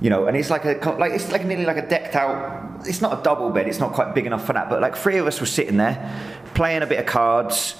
You know, and it's like a, like it's like nearly like a decked out, it's not a double bed, it's not quite big enough for that, but like three of us were sitting there, playing a bit of cards,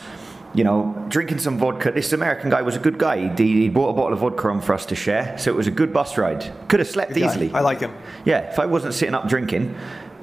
you know, drinking some vodka. This American guy was a good guy. He, he bought a bottle of vodka on for us to share, so it was a good bus ride. Could have slept guy. easily. I like him. Yeah, if I wasn't sitting up drinking,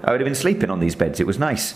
I would have been sleeping on these beds. It was nice.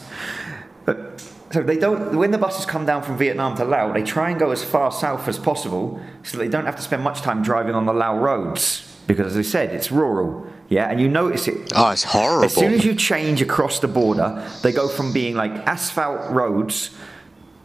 But so they don't. When the buses come down from Vietnam to Laos, they try and go as far south as possible, so they don't have to spend much time driving on the Lao roads. Because as I said, it's rural. Yeah, and you notice it. Oh, it's horrible. As soon as you change across the border, they go from being like asphalt roads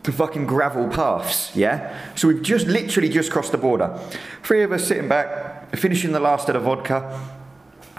to fucking gravel paths. Yeah. So we've just literally just crossed the border. Three of us sitting back, finishing the last of the vodka,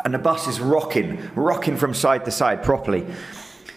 and the bus is rocking, rocking from side to side properly.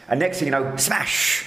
And next thing you know, smash!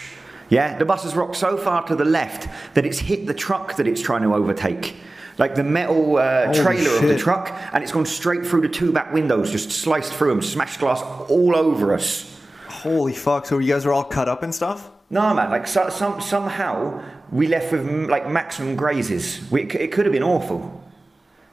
Yeah, the bus has rocked so far to the left that it's hit the truck that it's trying to overtake. Like the metal uh, Holy trailer of the truck, and it's gone straight through the two back windows, just sliced through them, smashed glass all over us. Holy fuck! So you guys are all cut up and stuff? No, man, like so, some, somehow we left with mm, like maximum grazes. We, it, it could have been awful.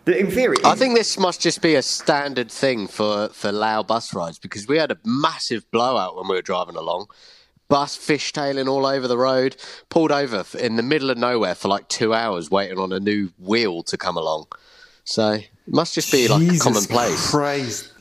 The- In theory, I think this must just be a standard thing for, for Lao bus rides because we had a massive blowout when we were driving along. Bus fishtailing all over the road, pulled over in the middle of nowhere for like two hours waiting on a new wheel to come along. So it must just be like a Jesus commonplace. Christ.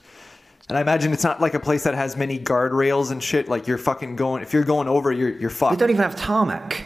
And I imagine it's not like a place that has many guardrails and shit. Like you're fucking going. If you're going over, you're you're fucked. They don't even have tarmac.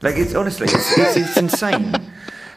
Like it's honestly, it's, it's, it's insane.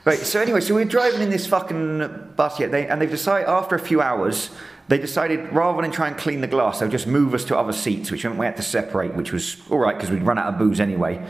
Right. So anyway, so we're driving in this fucking bus yet, they, and they've decided after a few hours, they decided rather than try and clean the glass, they'll just move us to other seats, which meant we had to separate, which was all right because we'd run out of booze anyway.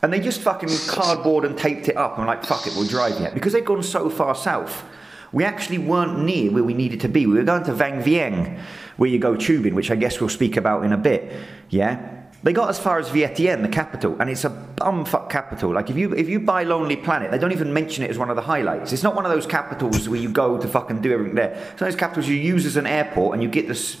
And they just fucking cardboard and taped it up. I'm like, fuck it, we'll drive yet. Because they'd gone so far south, we actually weren't near where we needed to be. We were going to Vang Vieng, where you go tubing, which I guess we'll speak about in a bit. Yeah? They got as far as Vientiane, the capital, and it's a bumfuck capital. Like if you if you buy Lonely Planet, they don't even mention it as one of the highlights. It's not one of those capitals where you go to fucking do everything there. It's one of those capitals you use as an airport and you get this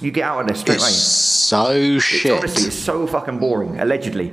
you get out of there straight It's away. so It's, shit. honestly, it's so fucking boring, allegedly.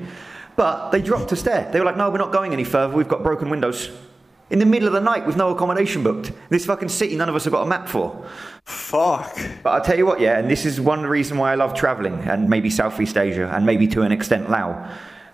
But they dropped us there. They were like, no, we're not going any further. We've got broken windows. In the middle of the night with no accommodation booked. This fucking city none of us have got a map for. Fuck. But I'll tell you what, yeah, and this is one reason why I love travelling, and maybe Southeast Asia, and maybe to an extent Laos.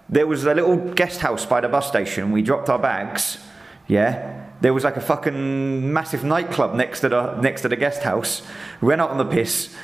There was a little guest house by the bus station. We dropped our bags, yeah. There was like a fucking massive nightclub next to the next to the guest house. We went out on the piss.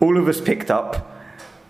All of us picked up,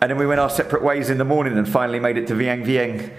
and then we went our separate ways in the morning, and finally made it to Vieng Vieng.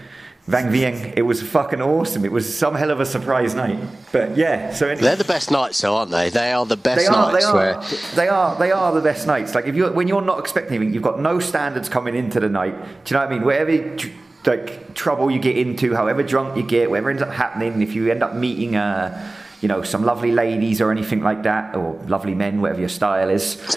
Vang Vieng. It was fucking awesome. It was some hell of a surprise night. But yeah, so anyway. They're the best nights, though, aren't they? They are the best They are, they are, where they are, they are the best nights. Like if you when you're not expecting anything, you've got no standards coming into the night. Do you know what I mean? Whatever like trouble you get into, however drunk you get, whatever ends up happening, if you end up meeting, uh, you know, some lovely ladies or anything like that, or lovely men, whatever your style is. it's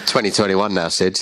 2021 now, Sid.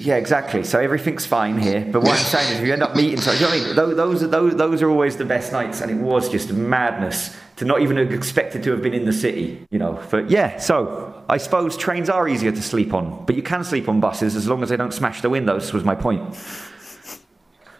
Yeah, exactly. So everything's fine here. But what I'm saying is, if you end up meeting, so, you know what I mean? Those, those, are, those, those are always the best nights, and it was just madness to not even have expected to have been in the city, you know. But yeah, so I suppose trains are easier to sleep on, but you can sleep on buses as long as they don't smash the windows. Was my point.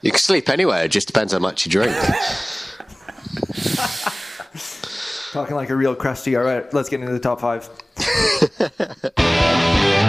You can sleep anywhere, it just depends how much you drink. Talking like a real crusty. All right, let's get into the top five.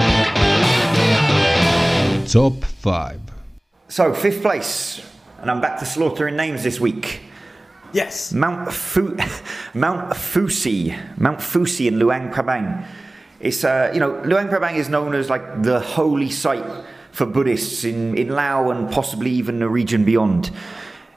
Top 5. So fifth place, and I'm back to slaughtering names this week. Yes. Mount Fu, Mount Phousi, Mount Phousi in Luang Prabang. It's uh, you know Luang Prabang is known as like the holy site for Buddhists in in Laos and possibly even the region beyond.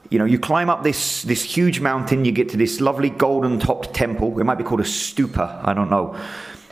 You know, you climb up this this huge mountain, you get to this lovely golden topped temple. It might be called a stupa, I don't know.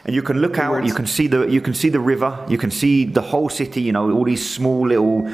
And you can look out, you can see the you can see the river, you can see the whole city. You know, all these small little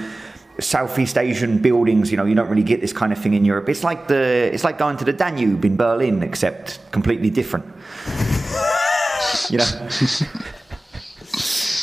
Southeast Asian buildings. You know, you don't really get this kind of thing in Europe. It's like the it's like going to the Danube in Berlin, except completely different. you know.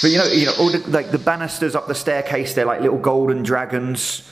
But you know, you know, all the, like the banisters up the staircase, they're like little golden dragons.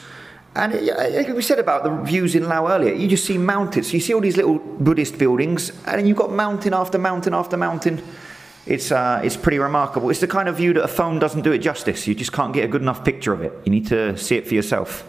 And like we said about the views in Lao earlier, you just see mountains. You see all these little Buddhist buildings, and then you've got mountain after mountain after mountain. It's uh, it's pretty remarkable. It's the kind of view that a phone doesn't do it justice. You just can't get a good enough picture of it. You need to see it for yourself.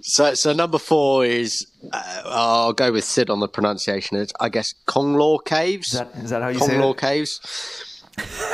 So, so number four is uh, I'll go with Sid on the pronunciation. It's, I guess Konglor Caves. Is that is that how you say it? Caves.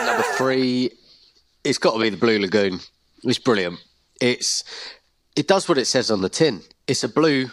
number three, it's got to be the Blue Lagoon. It's brilliant. It's it does what it says on the tin. It's a blue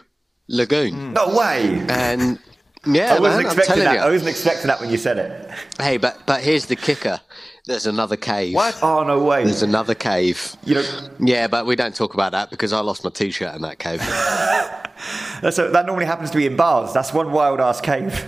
lagoon, No way! and yeah, I wasn't man, expecting that. you. I wasn't expecting that when you said it. Hey, but but here's the kicker. There's another cave. What? Oh no way! There's another cave. You know, Yeah, but we don't talk about that because I lost my t-shirt in that cave. a, that normally happens to be in bars. That's one wild ass cave.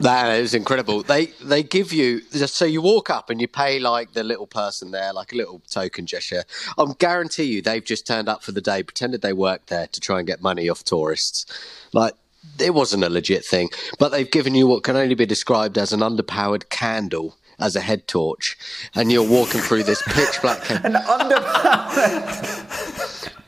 That is incredible. They they give you so you walk up and you pay like the little person there, like a little token gesture. I guarantee you they've just turned up for the day, pretended they worked there to try and get money off tourists. Like it wasn't a legit thing, but they've given you what can only be described as an underpowered candle as a head torch, and you're walking through this pitch black cave. An under.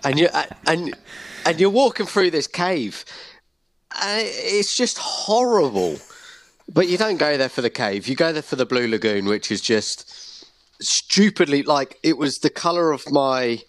and you and and you're walking through this cave uh, it's just horrible but you don't go there for the cave you go there for the blue lagoon which is just stupidly like it was the color of my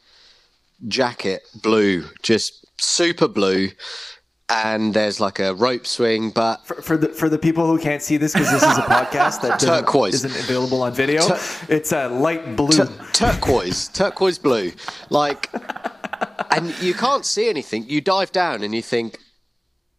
jacket blue just super blue and there's like a rope swing but For, for the for the people who can't see this because this is a podcast that Turquoise. isn't available on video. Tur- it's a light blue. Tur- turquoise, turquoise blue. Like, and you can't see anything. You dive down and you think,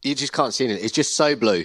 you just can't see anything. It's just so blue.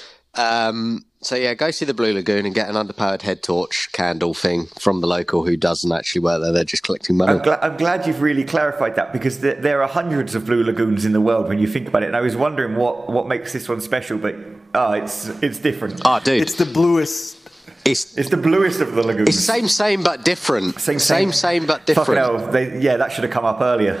Um, so yeah, go see the Blue Lagoon and get an underpowered head torch candle thing from the local who doesn't actually work there. They're just collecting money. I'm, gla- I'm glad you've really clarified that because there, there are hundreds of blue lagoons in the world when you think about it. And I was wondering what, what makes this one special, but oh, it's it's different. Oh, dude, It's the bluest. it's It's the bluest of the lagoons. it's same, same but different. Same, same, same but Fucking different. hell, they, yeah, that should have come up earlier.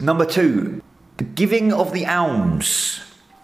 Number two, the giving of the alms.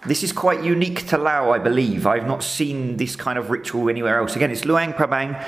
This is quite unique to Lao, I believe. I've not seen this kind of ritual anywhere else. Again, it's Luang Prabang,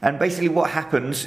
and basically what happens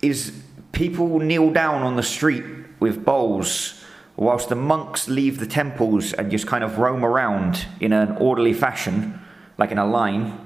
is people kneel down on the street with bowls whilst the monks leave the temples and just kind of roam around in an orderly fashion, like in a line,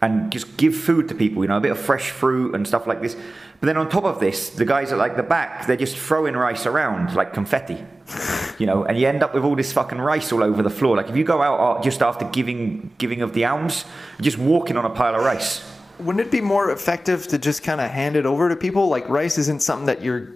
and just give food to people, you know, a bit of fresh fruit and stuff like this. But then on top of this, the guys at like the back, they're just throwing rice around like confetti, you know, and you end up with all this fucking rice all over the floor. Like if you go out uh, just after giving giving of the alms, you're just walking on a pile of rice. Wouldn't it be more effective to just kind of hand it over to people? Like rice isn't something that you're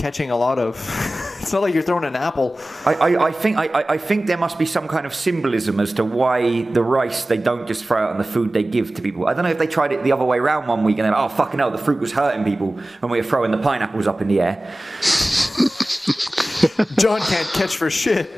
catching a lot of. it's not like you're throwing an apple. I, I, I think I, I- I think there must be some kind of symbolism as to why the rice they don't just throw out on the food they give to people. I don't know if they tried it the other way around one week and then oh fucking hell the fruit was hurting people when we were throwing the pineapples up in the air. John can't catch for shit.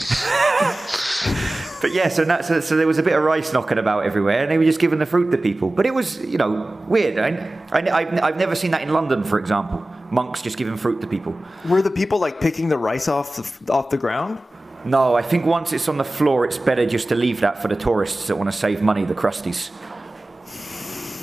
But yeah, so, that, so so there was a bit of rice knocking about everywhere, and they were just giving the fruit to people. But it was you know weird. I, I, I've, I've never seen that in London, for example. Monks just giving fruit to people. Were the people like picking the rice off the, off the ground? No, I think once it's on the floor, it's better just to leave that for the tourists that want to save money, the crusties.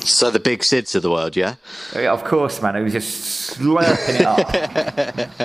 So the big Sids of the world, yeah? Yeah, of course, man. It was just slurping it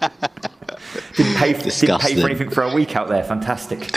up. didn't pay for, didn't pay for anything for a week out there. Fantastic.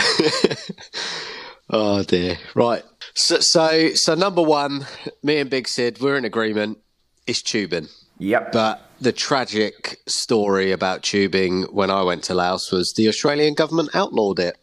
Oh dear. Right. So, so, so number one, me and Big Sid, we're in agreement. It's tubing. Yep. But the tragic story about tubing when I went to Laos was the Australian government outlawed it.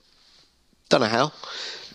Don't know how,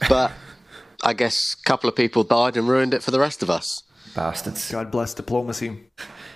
but I guess a couple of people died and ruined it for the rest of us. Bastards. God bless diplomacy.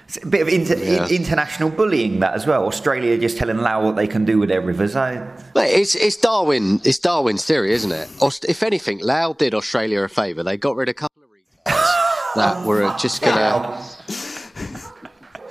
It's a bit of inter- Yeah. international bullying that as well. Australia just telling Lao what they can do with their rivers. I, Mate, it's it's Darwin. It's Darwin's theory, isn't it? Aust- If anything, Lao did Australia a favour. They got rid of a couple of retards that were just gonna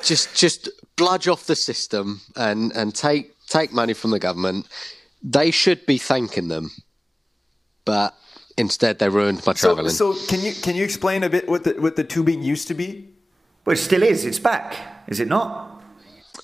just just bludge off the system and and take take money from the government. They should be thanking them, but instead they ruined my So, travelling. so can you can you explain a bit what the what the tubing used to be? Well, it still is. It's back, is it not?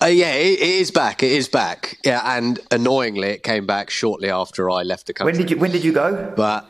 Uh, yeah, it, it is back. It is back. Yeah, and annoyingly, it came back shortly after I left the country. When did you When did you go? But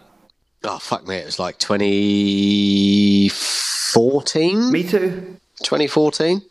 oh fuck me, it was like 2014. Me too. 2014.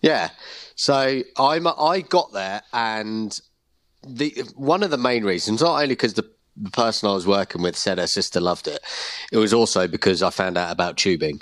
Yeah. So I'm I got there, and the one of the main reasons, not only because the the person I was working with said her sister loved it, it was also because I found out about tubing.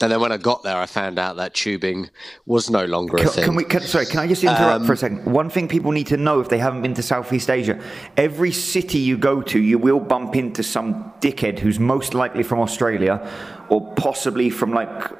And then when I got there, I found out that tubing was no longer a Can, thing. can we? Can, sorry, can I just interrupt um, for a second? One thing people need to know if they haven't been to Southeast Asia: every city you go to, you will bump into some dickhead who's most likely from Australia, or possibly from like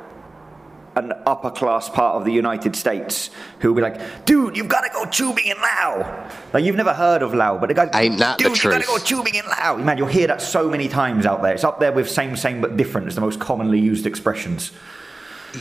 an upper class part of the United States, who will be like, "Dude, you've got to go tubing in Lao." Like you've never heard of Lao, but the guy, Ain't that the dude, you got to go tubing in Lao. Man, you'll hear that so many times out there. It's up there with same, same but different. It's the most commonly used expressions.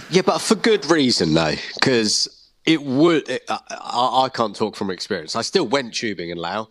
Yeah, but for good reason though, because it would. It, I, I I can't talk from experience. I still went tubing in Laos,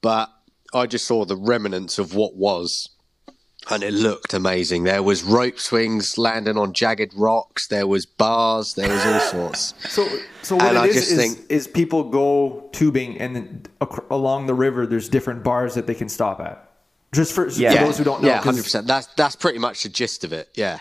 but I just saw the remnants of what was, and it looked amazing. There was rope swings landing on jagged rocks. There was bars. There was all sorts. So so what And I it is just is, think- is people go tubing and then ac- along the river there's different bars that they can stop at. Just for, Yeah. for those who don't know. yeah, hundred percent. That's that's pretty much the gist of it. Yeah,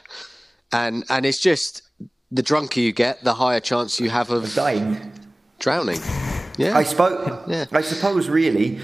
and and it's just the drunker you get, the higher chance you have of Dying. drowning. Yeah, I suppose. Yeah. I suppose really,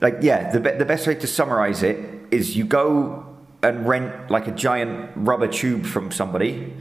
like yeah, the be- the best way to summarize it is you go and rent like a giant rubber tube from somebody.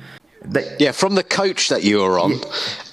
They, Yeah, from the coach that you were on,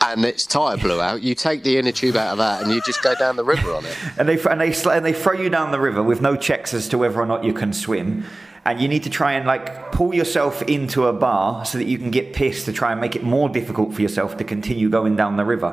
and its tire blew out. You take the inner tube out of that, and you just go down the river on it. and they and they sl- and they throw you down the river with no checks as to whether or not you can swim. And you need to try and like pull yourself into a bar so that you can get pissed to try and make it more difficult for yourself to continue going down the river.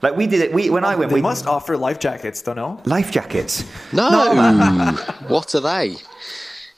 Like we did it. We when I oh, went, they we must offer life jackets, don't know? life jackets. No, what are they?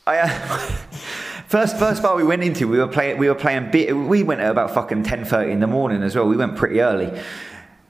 I, uh, first first bar we went into, we were playing we were playing beer. We went at about fucking ten thirty in the morning as well. We went pretty early.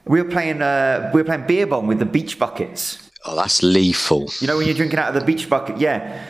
We were playing uh, we were playing beer bomb with the beach buckets. Oh, that's lethal. You know when you're drinking out of the beach bucket, yeah.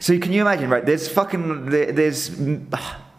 So can you imagine, right? There's fucking there's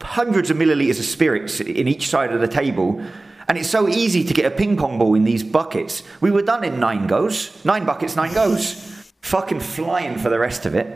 hundreds of milliliters of spirits in each side of the table. And it's so easy to get a ping pong ball in these buckets. We were done in nine goes. Nine buckets, nine goes. fucking flying for the rest of it.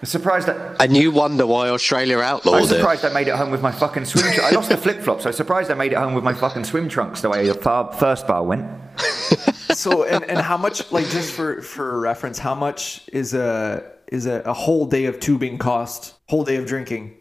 I'm surprised that And you wonder why Australia outlawed it. I'm outlawed it. surprised I made it home with my fucking swim. Tr- I lost the flip flops. I'm surprised I made it home with my fucking swim trunks the way the far, first bar went. So and, and how much like just for for reference, how much is a is a, a whole day of tubing cost? Whole day of drinking.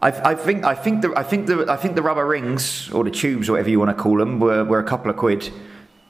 I, I think I think the I think the I think the rubber rings or the tubes or whatever you want to call them were, were a couple of quid,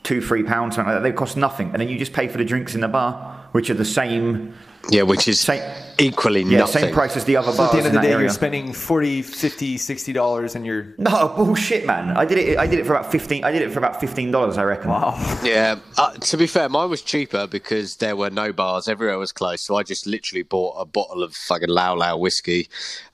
two three pounds something like that. They cost nothing, and then you just pay for the drinks in the bar, which are the same Yeah, which is Same- equally yeah nothing. same price as the other So bars at the end of the day, area. you're spending 40 50 60 dollars and you're no bullshit, man. I did it. I did it for about fifteen. I did it for about fifteen dollars, I reckon. wow. Yeah, uh, to be fair, mine was cheaper because there were no bars. Everywhere was closed. So I just literally bought a bottle of fucking Lao Lao whiskey.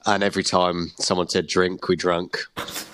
And every time someone said drink, we drunk.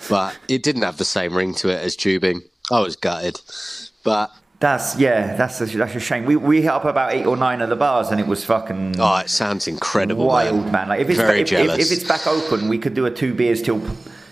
But it didn't have the same ring to it as tubing. I was gutted. But That's yeah. That's a, that's a shame. We we hit up about eight or nine of the bars, and it was fucking oh, it sounds incredible. wild, man. man. Like if it's Very if, if, jealous. if it's back open, we could do a two beers till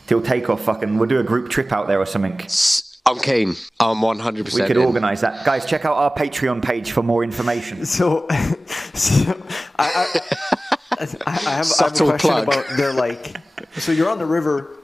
till takeoff. Fucking, we'll do a group trip out there or something. I'm keen. I'm 100% We could in. organise that, guys. Check out our Patreon page for more information. So, so I, I, I, I have, I have a question plug. about they're like, so you're on the river,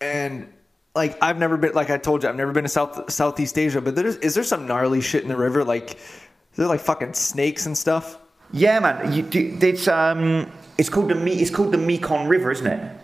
and like I've never been, like I told you, I've never been to South Southeast Asia, but there's is there some gnarly shit in the river? Like, is there like fucking snakes and stuff? Yeah, man. You, it's um, it's called the Me- it's called the Mekong River, isn't it?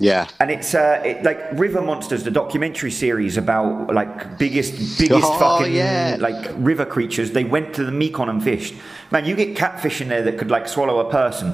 Yeah. And it's uh, it, like River Monsters, the documentary series about like biggest, biggest Oh, fucking yeah. like river creatures. They went to the Mekong and fished. Man, you get catfish in there that could like swallow a person.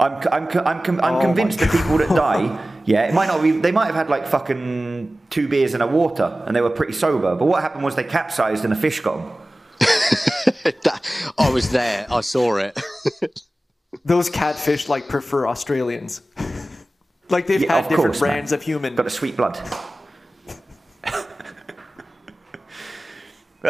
I'm, c- I'm, c- I'm, com- I'm Oh, convinced the people that die, yeah, it might not be. They might have had like fucking two beers and a water, and they were pretty sober. But what happened was they capsized and a fish got them. That- I was there. I saw it. Those catfish like prefer Australians. like they've Yeah, had of different course, man. brands of human. Got a sweet blood.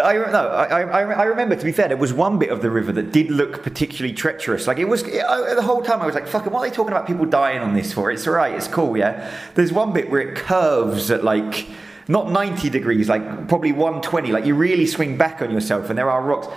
I, no, I, I, I remember, to be fair, there was one bit of the river that did look particularly treacherous. Like, it was, I, the whole time I was like, fucking, what are they talking about people dying on this for? It's alright, it's cool, yeah? There's one bit where it curves at like, not 90 degrees, like probably 120. Like, you really swing back on yourself, and there are rocks.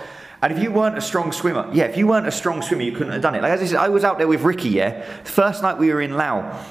And if you weren't a strong swimmer, yeah, if you weren't a strong swimmer, you couldn't have done it. Like, as I said, I was out there with Ricky, yeah? First night we were in Laos,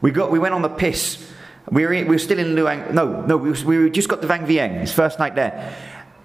we got, we went on the piss. We were, in, we were still in Luang. No, no, we, we just got to Vang Vieng, his first night there.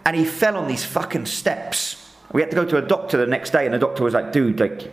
And he fell on these fucking steps. We had to go to a doctor the next day, and the doctor was like, dude, like,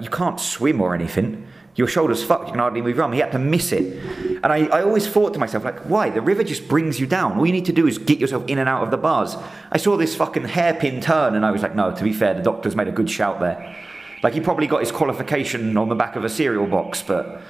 you can't swim or anything. Your shoulder's fucked, you can hardly move around. He had to miss it. And I, I always thought to myself, like, why? The river just brings you down. All you need to do is get yourself in and out of the bars. I saw this fucking hairpin turn, and I was like, no, to be fair, the doctor's made a good shout there. Like, he probably got his qualification on the back of a cereal box, but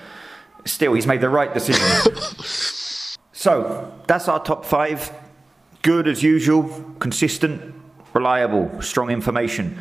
still, he's made the right decision. so, that's our top five. Good as usual, consistent, reliable, strong information.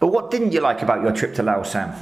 But what didn't you like about your trip to Laos, Sam?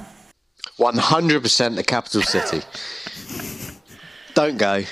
100% the capital city. Don't go.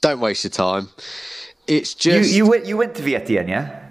Don't waste your time. It's You, just. you, went, you went to Vientiane, yeah?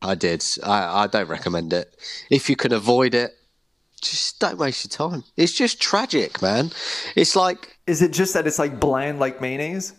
I did. I, I don't recommend it. If you can avoid it, just don't waste your time. It's just tragic, man. It's like Is it just that it's like bland like mayonnaise?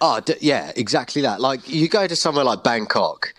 Oh, d- yeah, exactly that. Like you go to somewhere like Bangkok,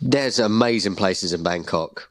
there's amazing places in Bangkok,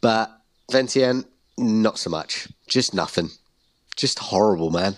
but Vientiane, not so much. Just nothing. Just horrible, man.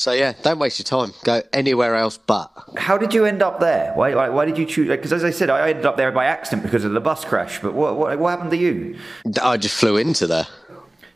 So yeah, don't waste your time. Go anywhere else but. How did you end up there? Why, why, why did you choose? Because as I said, I ended up there by accident because of the bus crash. But what, what, what happened to you? I just flew into there.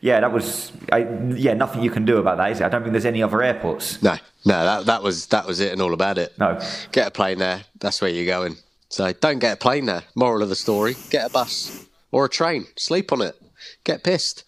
Yeah, that was. I, yeah, nothing you can do about that, is it? I don't think there's any other airports. No, no, that that was that was it and all about it. No. Get a plane there. That's where you're going. So don't get a plane there. Moral of the story: get a bus or a train. Sleep on it. Get pissed.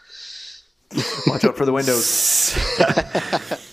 Watch out for the windows.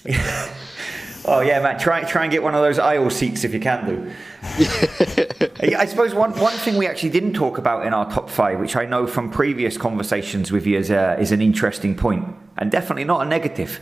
Oh yeah, Matt. Try try and get one of those aisle seats if you can do. I suppose one, one thing we actually didn't talk about in our top five, which I know from previous conversations with you is, a, is an interesting point, and definitely not a negative.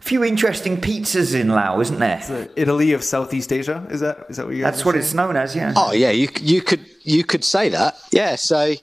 A few interesting pizzas in Laos, isn't there? The Italy of Southeast Asia. Is that is that what you? That's what saying? it's known as, yeah. Oh yeah, you you could you could say that. Yeah. So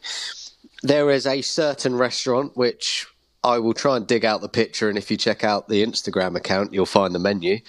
there is a certain restaurant which I will try and dig out the picture, and if you check out the Instagram account, you'll find the menu.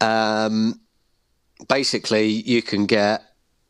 Um, basically, you can get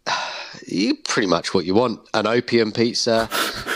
you pretty much what you want: an opium pizza,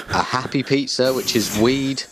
a happy pizza, which is weed.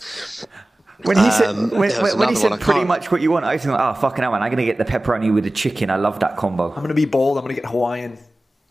When he said, Um, when, when, when he another one said pretty much what you want, I was like, oh, fucking hell, man, I'm going to get the pepperoni with the chicken. I love that combo. I'm gonna be bold. I'm gonna get Hawaiian.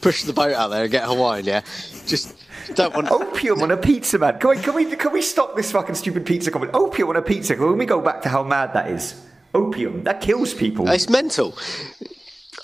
Push the boat out there and get Hawaiian, yeah? Just don't want. Opium on a pizza, man. Can we, can we, can we stop this fucking stupid pizza comment? Opium on a pizza. Can we go back to how mad that is? Opium. That kills people. It's mental.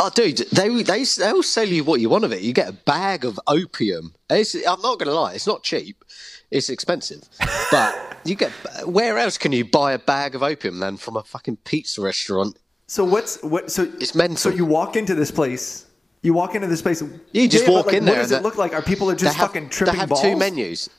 Oh, dude, they they they'll sell you what you want of it. You get a bag of opium. It's, I'm not going to lie, it's not cheap. It's expensive, but you get. Where else can you buy a bag of opium than from a fucking pizza restaurant? So what's what? So It's mental. So you walk into this place. You walk into this place. You just Yeah, walk like, in What there does it look like? Are people are just have- fucking tripping They have balls? two menus.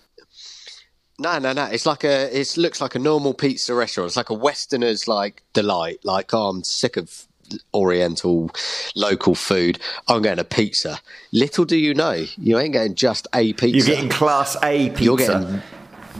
No, no, no. It's like a. It looks like a normal pizza restaurant. It's like a Westerner's like delight. Like oh, I'm sick of Oriental local food. I'm getting a pizza. Little do you know, you ain't getting just a pizza. You're getting class A pizza. You're getting,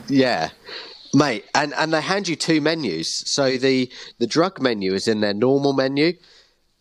yeah, mate, and and they hand you two menus. So the the drug menu is in their normal menu,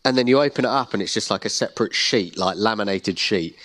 and then you open it up, and it's just like a separate sheet, like laminated sheet,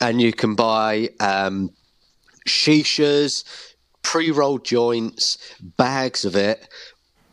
and you can buy um, shishas, pre-rolled joints, bags of it,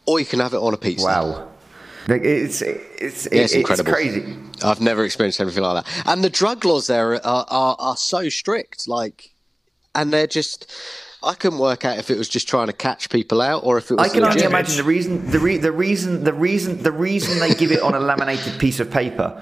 or you can have it on a pizza. wow. Like, It's, it's, Yeah, it's it's incredible. crazy. I've never experienced anything like that. And the drug laws there are, are, are so strict, like, and they're just. I couldn't work out if it was just trying to catch people out or if it was. I can only imagine the reason the, re- the reason the reason the reason they give it on a laminated piece of paper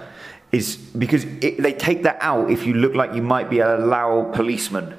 is because it, they take that out if you look like you might be a Lao policeman.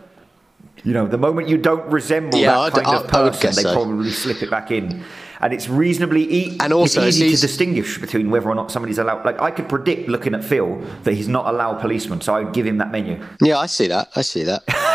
You know, the moment you don't resemble Yeah, that I'd- kind I- of person, they so. probably slip it back in. And it's reasonably e- And also, it's easy it's to distinguish between whether or not somebody's allowed. Like I could predict looking at Phil that he's not a Lao policeman, so I would give him that menu. Yeah, I see that. I see that.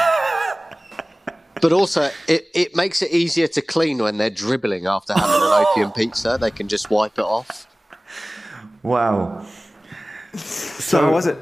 but also, it, it makes it easier to clean when they're dribbling after having an opium pizza. They can just wipe it off. Wow. So how was it?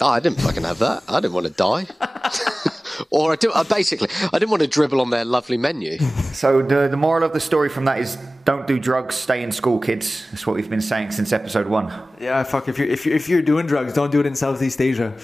Oh, I didn't fucking have that. I didn't want to die. or I, do, I uh, basically, I didn't want to dribble on their lovely menu. So the the moral of the story from that is don't do drugs, stay in school, kids. That's what we've been saying since episode one. Yeah, fuck. If you're if you if you're doing drugs, don't do it in Southeast Asia.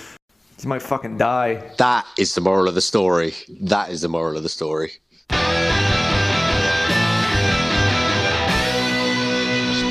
You might fucking die. That is the moral of the story. That is the moral of the story.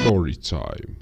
Story time.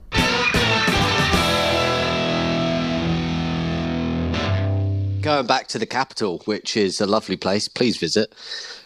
Going back to the capital, which is a lovely place. Please visit.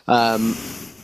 Um,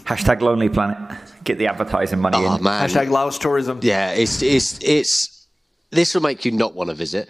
Hashtag Lonely Planet. Get the advertising money oh in. man, Hashtag Laos tourism. Yeah, it's it's it's this will make you not want to visit.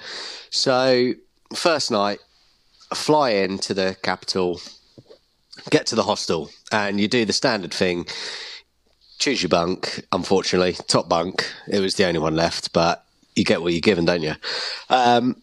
So first night, fly in to the capital, get to the hostel, and you do the standard thing. Choose your bunk. Unfortunately, top bunk. It was the only one left, but you get what you're given, don't you? Um,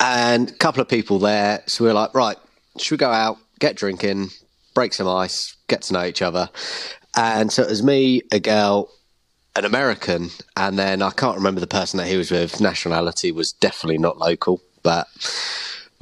and a couple of people there, so we are like, right, should we go out, get drinking, break some ice, get to know each other? And so it was me, a girl, an American, and then I can't remember the person that he was with. Nationality was definitely not local, but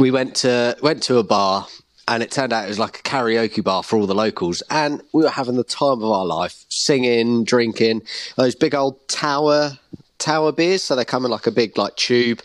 we went to went to a bar, and it turned out it was like a karaoke bar for all the locals, and we were having the time of our life, singing, drinking those big old tower tower beers. So they come in like a big like tube,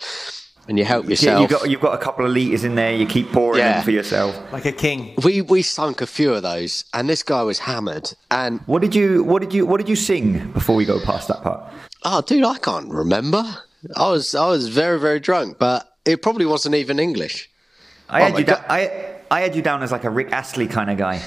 and you help Yeah, yourself. you've got you've got a couple of liters in there. You keep pouring Yeah. in for yourself. Like a king. we we sunk a few of those, and this guy was hammered, and What did you What did you What did you sing before we go past that part? Oh, dude, I can't remember. I was I was very very drunk, but it probably wasn't even English. I Oh had my you down. I I had you down as like a Rick Astley kind of guy.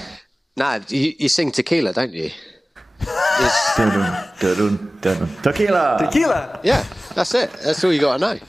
Nah, you, you sing tequila, don't you? Dun-dun, dun-dun, dun-dun. Tequila. Tequila. yeah, that's it. That's all you got to know.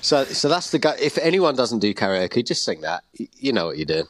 So so that's the guy. If anyone doesn't do karaoke, just sing that. You know what you're doing.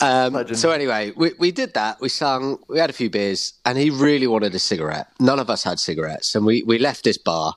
Um, so anyway, we, we did that. We sung. We had a few beers, and he really wanted a cigarette. None of us had cigarettes, and we, we left this bar,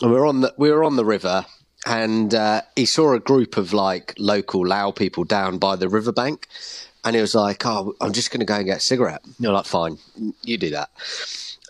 and we were on the we were on the river, and uh, he saw a group of like local Lao people down by the riverbank, and he was like, "Oh, I'm just going to go and get a cigarette." And you're like, "Fine, you do that."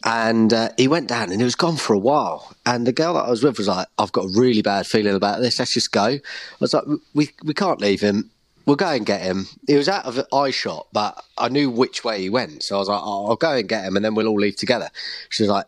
And uh, he went down, and he was gone for a while. And the girl that I was with was like, "I've got a really bad feeling about this. Let's just go." I was like, "We we can't leave him. We'll go and get him." He was out of eye shot, but I knew which way he went, so I was like, "I'll I'll go and get him, and then we'll all leave together." She was like,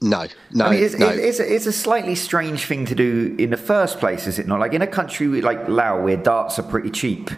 "No, no, I mean, it's, no." it- it's, a, it's a slightly strange thing to do in the first place, is it not? Like in a country like Laos where darts are pretty cheap,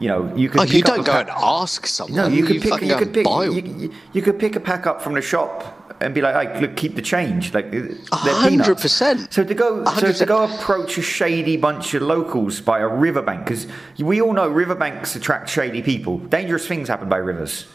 You know, you could. Oh, pick you don't go pack- and ask someone. No, you could pick. You could pick. You, you, you could pick a pack up from the shop and be like, "Hey, look, keep the change." Like they're hundred percent. So to go, so to 100%. go approach a shady bunch of locals by a riverbank, because we all know riverbanks attract shady people. Dangerous things happen by rivers.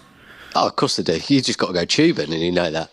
Oh, of course they do. You just got to go tubing, and you know that.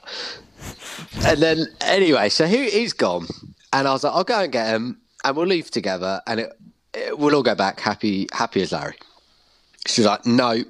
And then anyway, so he, he's gone, and I was like, I'll go and get him, and we'll leave together, and it, it, we'll all go back happy, happy as Larry. She was like, No,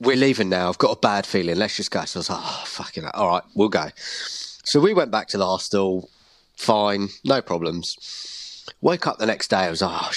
we're leaving now. I've got a bad feeling. Let's just go. So I was like, Oh, fucking, all right, we'll go. So we went back to the hostel. Fine, no problems. Woke up the next day. I was like, oh,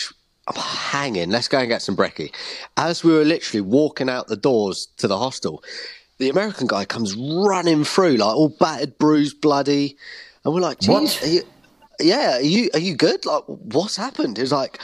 I'm hanging. Let's go and get some brekkie. As we were literally walking out the doors to the hostel, the American guy comes running through, like all battered, bruised, bloody, and we're like, What? Are you, yeah, are you are you good? Like, what's happened?" He's like,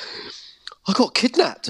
"I got kidnapped.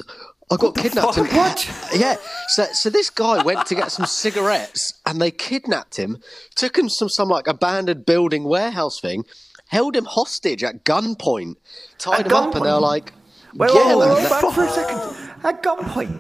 I got kidnapped." What? Yeah. So so this guy went to get some cigarettes, and they kidnapped him, took him some some like abandoned building warehouse thing, held him hostage at gunpoint, tied At him up, and they're like, Wait, yeah, wait, wait, wait, for a second. At gunpoint.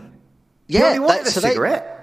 yeah, you only wanted that- a so they- cigarette.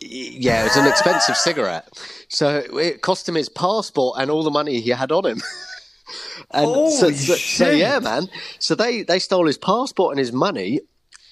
Yeah, it was an expensive cigarette. So it cost him his passport and all the money he had on him. and so, Holy so, so shit. yeah, man. So they they stole his passport and his money,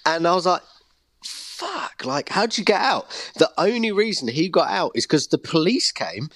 and I was like, "Fuck!" Like, how'd you get out? The only reason he got out is because the police came.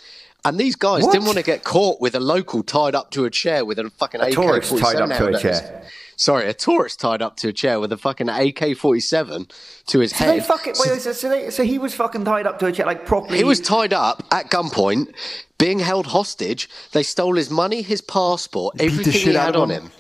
And these guys What? didn't want to get caught with a local tied up to a chair with a fucking AK tourist tied up to a chair. Sorry, a tourist tied up to a chair with a fucking AK forty seven to his So head. fucking, wait, so, so, they, so he was fucking tied up to a chair, like properly. He was tied up at gunpoint, being held hostage. They stole his money, his passport, everything he had on him. him.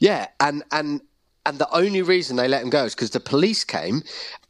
Yeah, and and and the only reason they let him go is because the police came,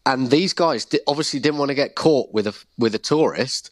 and these guys di- obviously didn't want to get caught with a with a tourist.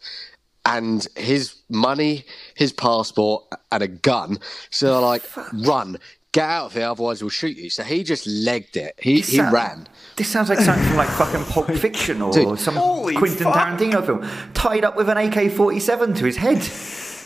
And his money, his passport, and a gun. So they're like, "Run, get out of here, otherwise we'll shoot you." So he just legged it. He This he sound- ran. This sounds like something from like fucking Pulp Fiction or Dude. some Quentin fuck. Tarantino film. Tied up with an AK 47 to his head.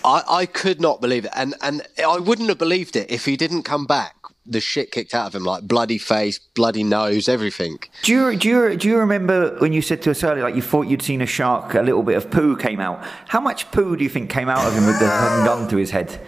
I, I could not believe it, and and I wouldn't have believed it if he didn't come back. The shit kicked out of him, like bloody face, bloody nose, everything. Do you, do, you, do you remember when you said to us earlier, like you thought you'd seen a shark, a little bit of poo came out? How much poo do you think came out of him with the fucking gun to his head?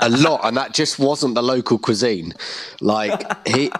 A lot, and that just wasn't the local cuisine. Like he,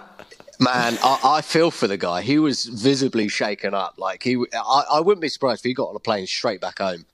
man, I, I feel for the guy. He was visibly shaken up. Like he, I, I wouldn't be surprised if he got on a plane straight back home.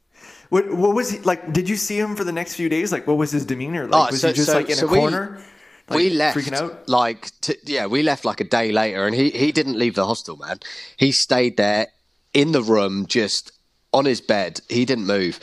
What, what was he like? Did you see him for the next few days? Like, what was his demeanor? Like, Oh, was so- he just so- like in so a we- corner? Like, we left freaking out. like t- yeah we left like a day later and he, he didn't leave the hostel man. He stayed there in the room just on his bed. He didn't move.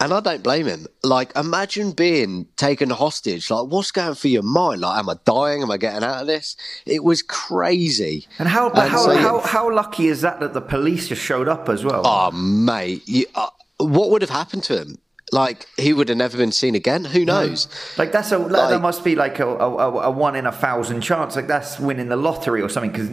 And i don't blame him. Like imagine being taken hostage. Like what's going through your mind? Like am i dying? Am i getting out of this? It was crazy. And how, And how, so, how, how lucky is that that the police just showed up as well? oh mate you, uh, what would have happened to him like he would have never been seen again who knows Like that's a that Like- must be like a, a, a a one in a thousand chance. Like that's winning the lottery or something. Because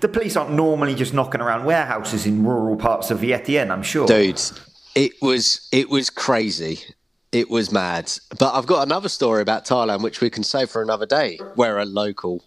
the police aren't normally just knocking around warehouses in rural parts of Vientiane. I'm sure. dude it was it was crazy it was mad but i've got another story about thailand which we can save for another day where a local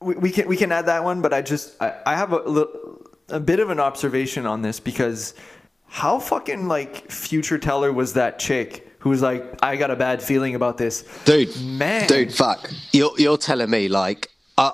we, we can we can add that one, but I just I, I have a little, a bit of an observation on this because how fucking like future teller was that chick who was like I got a bad feeling about this, dude Man. dude fuck. You're, you're telling me like I,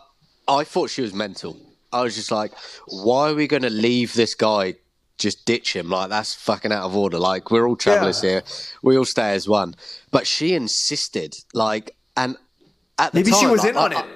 I thought she was mental. I was just like why are we going to leave this guy just ditch him? Like that's fucking out of order. Like we're all travelers Yeah. here. We all stay as one. But she insisted like and at the Maybe she was I- in on I- it,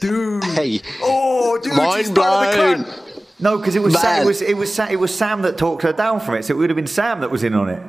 dude. hey Oh, dude, mind part of the blown. No, because it was Sam, it was it was Sam, it was Sam that talked her down from it. So it would have been Sam that was in on it.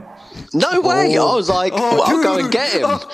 No way! I was like, Oh, well, I'll go and get him. Oh.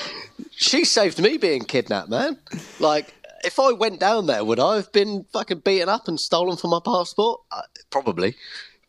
She saved me being kidnapped, man. Like, if I went down there, would I have been fucking beaten up and stolen for my passport? Uh, probably.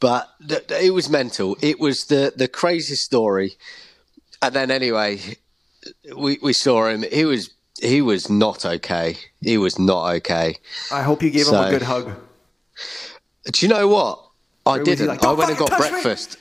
But th- th- it was mental. It was the the craziest story. And then anyway, we we saw him. He was he was not okay. He was not okay. I hope you gave him a good hug. Do you know what? I was didn't. like, I went and got fucking touch me!" breakfast.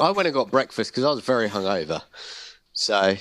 I went and got breakfast because I was very hungover. So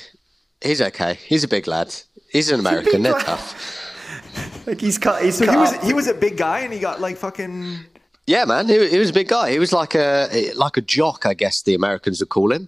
he's okay. He's a big lad. He's an American. They're tough. Like he's cut. He's So cut he was up. he was a big guy and he got like fucking Yeah, man, he, he was a big guy. He was like a like a jock, I guess the Americans would call him.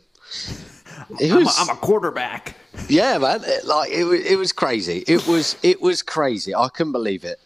He I'm a, was, I'm a quarterback. yeah, man. It, like it, was- it was crazy. It was it was crazy. I couldn't believe it.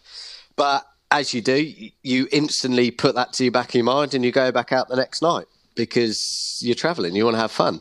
But as you do, you- instantly put that to your back of your mind, and you go back out the next night because you're traveling. You want to have fun.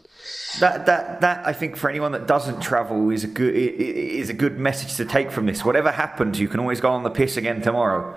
That that that I think for anyone that doesn't travel is a good is a good message to take from this. Whatever happens, you can always go on the piss again tomorrow.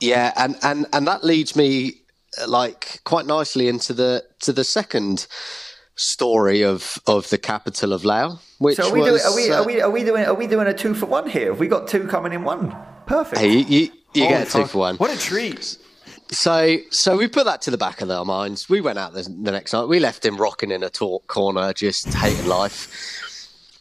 Yeah, and and and that leads me uh, like quite nicely into the to the second story of of the capital of Laos, which So are we, was. doing, are, we, uh, are, we, are we doing are we doing a two for one here? Have we got two coming in one? Perfect. Hey, you, you, you Holy get a two fuck. for one. What a treat. So, so we put that to the back of our minds. We went out the, the next night. We left him rocking in a talk corner, just hating life.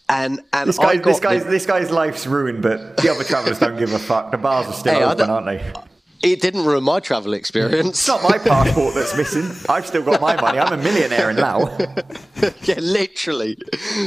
And and This I guy, this guy's the- this guy's life's ruined, but the other travellers don't give a fuck. The bars are still Hey, open, aren't they? it didn't ruin my travel experience. It's not my passport that's missing. I've still got my money. I'm a millionaire in Laos. yeah, literally.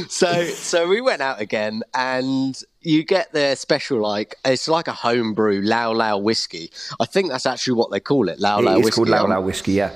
So, so we went out again, and you get their special like it's like a homebrew Lao Lao whiskey. I think that's actually what they call it, Lao Lao It's whiskey. called Lao Lao whiskey, yeah.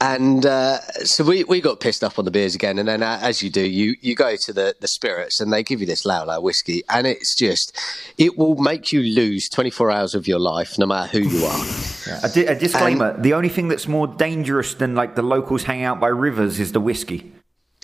And uh, so we, we got pissed up on the beers again, and then uh, as you do, you, you go to the, the spirits, and they give you this Lao Lao whiskey, and it's just it will make you lose twenty four hours of your life, no matter who you are. A, di- a disclaimer: the only thing that's more dangerous than like the locals hanging out by rivers is the whiskey.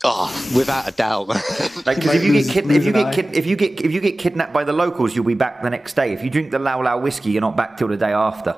Oh, without a doubt. Like, 'cause might if you get kid- if you get kid- if you get if you get kidnapped by the locals, you'll be back the next day. If you drink the Lao Lao whiskey, you're not back till the day after.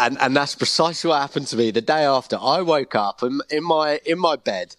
and and that's precisely what happened to me the day after. I woke up in, in my in my bed,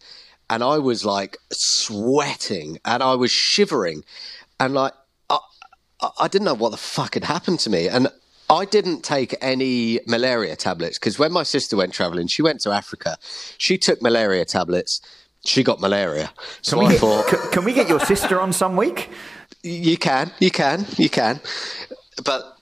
and I was like sweating, and I was shivering, and like I, I I didn't know what the fuck had happened to me, and. I didn't take any malaria tablets because when my sister went traveling, she went to Africa. She took malaria tablets. She got malaria. So Can I we, get, thought, c- can we get your sister on some week? you can, you can, you can, but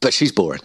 but she's boring.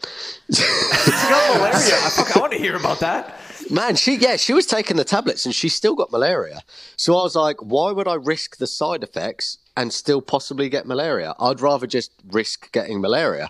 she got malaria. I, fuck, I want to hear about that. Man, she yeah, she was taking the tablets and she still got malaria. So I was like, why would I risk the side effects and still possibly get malaria? I'd rather just risk getting malaria.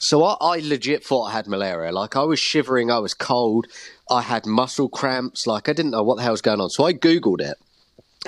So I, I legit thought I had malaria. Like I was shivering, I was cold, I had muscle cramps. Like I didn't know what the hell was going on. So I googled it,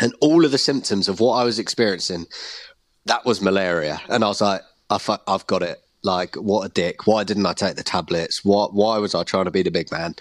and all of the symptoms of what I was experiencing, that was malaria. And I was like, I I've got it. Like what a dick. Why didn't I take the tablets? Why why was I trying to be the big man?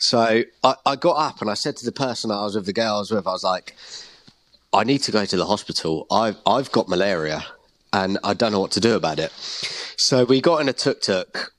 So I, I got up and I said to the person I was with, the girl I was with, I was like, I need to go to the hospital. I've, I've got malaria and I don't know what to do about it. So we got in a tuk tuk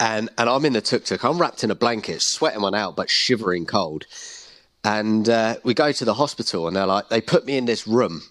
and, and I'm in the tuk tuk. I'm wrapped in a blanket, sweating one out, but shivering cold. And uh, we go to the hospital and they're like, they put me in this room.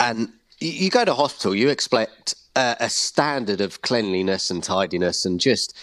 And you, go to hospital, you expect a, a standard of cleanliness and tidiness and just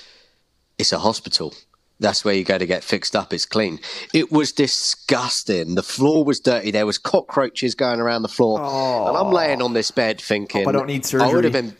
it's a hospital. That's where you go to get fixed up. It's clean. It was disgusting. The floor was dirty. There was cockroaches going around the floor, and I'm laying on this bed thinking, Hope I don't need surgery." I would have been,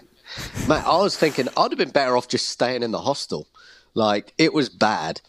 man. I was thinking I'd have been better off just staying in the hostel. Like it was bad.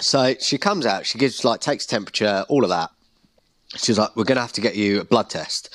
So she comes out. She gives like takes temperature, all of that. She's like, "We're gonna have to get you a blood test."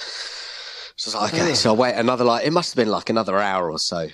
So I was like, "Okay." So I wait another like it must have been like another hour or so,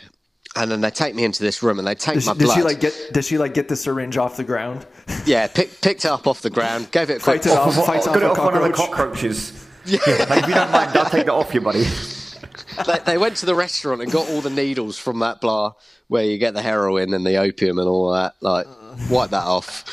and then they take me into this room and they take Does, my she- blood. she like get? Does she like get the syringe off the ground? Yeah, pick, picked it up off the ground, gave it a quick. Fights it off. What- Fights got off it off one of the cockroach. cockroaches. Yeah. Like, if you don't mind, I'll take that off you, buddy. They, they went to the restaurant and got all the needles from that blah where you get the heroin and the opium and all that. Like, wipe that off.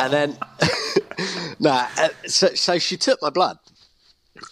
And then, nah. uh, So, so she took my blood.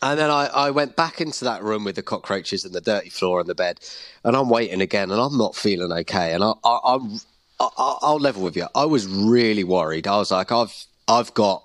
And then I, I went back into that room with the cockroaches and the dirty floor and the bed, and I'm waiting again, and I'm not feeling okay. And I, I, I'm, I, I- I'll level with you. I was really worried. I was like, I've, I've got,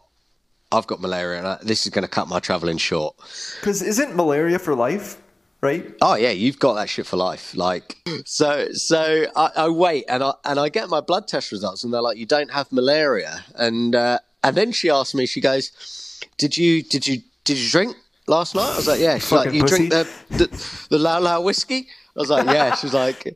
I've got malaria, and I, this is going to cut my traveling short. Because isn't malaria for life? Right? Oh yeah, you've got that shit for life. Like so, so I, I wait and I and I get my blood test results, and they're like, "You don't have malaria." And uh, and then she asked me, she goes, "Did you did you did you drink last night?" I was like, "Yeah." She's like, "You drink the the, the Lao Lao whiskey?" I was like, "Yeah." She's like,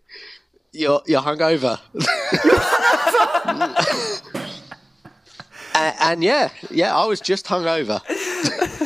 "You're you're hungover." and, and yeah, yeah, I was just hungover.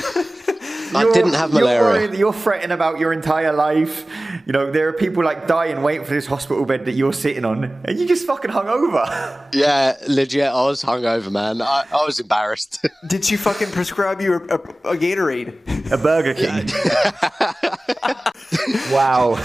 I didn't have You're, malaria. you're fretting about your entire life. You know, there are people like dying waiting for this hospital bed that you're sitting on, and you just fucking hung over. Yeah, legit. I was hungover, man. I, I was embarrassed. Did she fucking prescribe you a, a, a Gatorade? A Burger King. wow.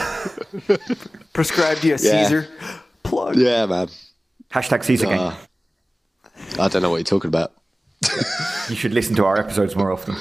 Prescribed you a Yeah. Caesar? Plug. yeah, man. Hashtag Caesar King. Uh, I don't know what you're talking about. You should listen to our episodes more often.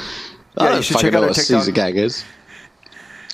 I you should check out know our what TikTok. Caesar Gang is.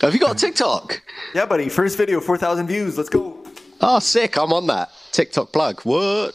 Have you got a TikTok? Yeah, buddy. First video, 4,000 views. Let's go. Oh, sick! I'm on that TikTok plug. What?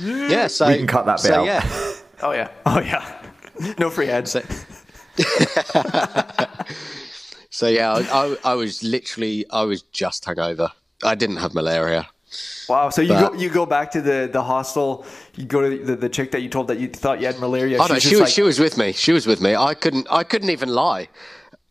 Yeah, so We can cut that bit so, out. Yeah, Oh, yeah. Oh, yeah. No free ads. so, so yeah, I, I, I was literally, I was just hungover. I didn't have malaria. Wow. So you But- go you go back to the, the hostel. You go to the, the chick that you told that you thought you had malaria. Oh no, she's she was like, she was with me. She was with me. I couldn't I couldn't even lie.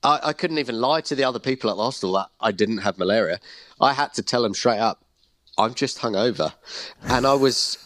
I, I couldn't even lie to the other people at the hostel that I didn't have malaria. I had to tell them straight up, I'm just hungover, and I was.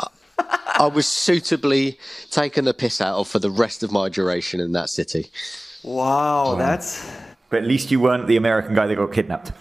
I was suitably taken the piss out of for the rest of my duration in that city. Wow, that's But at least you weren't the American guy that got kidnapped.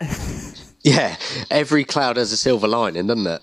Yeah, every cloud has a silver lining, doesn't it?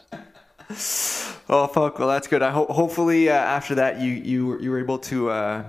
oh fuck. Well, that's good. I hope hopefully uh, after that you you were- you were able to uh,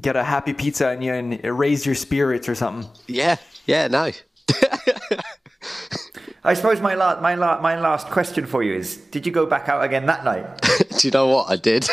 get a happy pizza and you and raise your spirits or something. Yeah, yeah, no. I suppose my, la- my, la- my last question for you is Did you go back out again that night? Do you know what I did?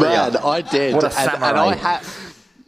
Man, I did. What a and, and. I had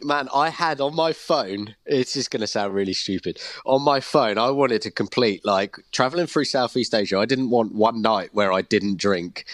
man, I had on my phone, it's just gonna sound really stupid. On my phone, I wanted to complete like traveling through Southeast Asia, I didn't want one night where I didn't drink.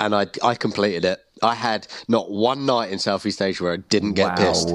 And I I completed it. I had not one night in Southeast Asia where I didn't get pissed.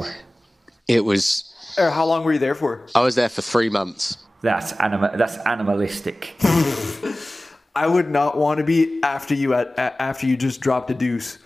It was Or how long were you there for? I was there for three months. That's, anima- that's animalistic. I would not want to be after you at, a- after you just dropped a deuce.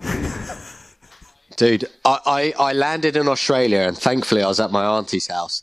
Dude, I, I, I landed in Australia and thankfully I was at my auntie's house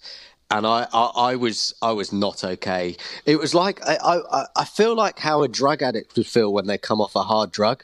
and I, I, I was I was not okay. It was like I, I, I feel like how a drug addict would feel when they come off a hard drug.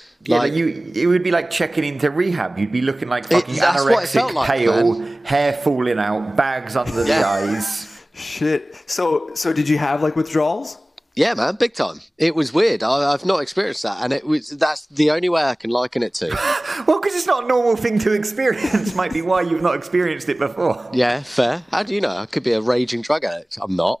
Yeah, Like- but you, it would be like checking into rehab. You'd be looking like fucking it anorexic, like, pale, man. hair falling out, bags under the eyes. Shit. So so did you have like withdrawals? Yeah, man, big time. It was weird. I, I've not experienced that, and it was that's the only way I can liken it to. Well, because it's not a normal thing to experience. Might be why you've not experienced it before. Yeah, fair. How do you know? I could be a raging drug addict. I'm not.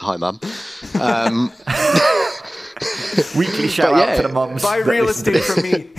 Hi, mum. Um, Weekly shout But out to the mums. Buy real estate from me.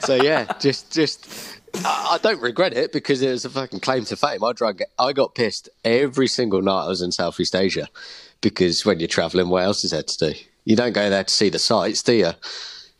so yeah, just just I, don't regret it because it was a fucking claim to fame. I drug I got pissed every single night I was in Southeast Asia because when you're travelling, what else is there to do? You don't go there to see the sights, do you?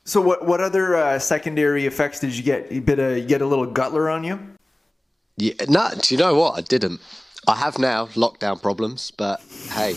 So what what other uh, secondary effects did you get? You bit a you get a little gutler on you? Yeah, no, do you know what? I didn't. I have now lockdown problems, but hey,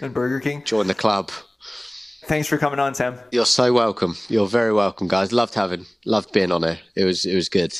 And Burger King. join the club. Thanks for coming on, Sam. You're so welcome. You're very welcome, guys. Loved having, loved being on here. It was, it was good.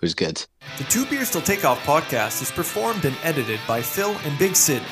It was good. The Two Beers Till Takeoff podcast is performed and edited by Phil and Big Sid.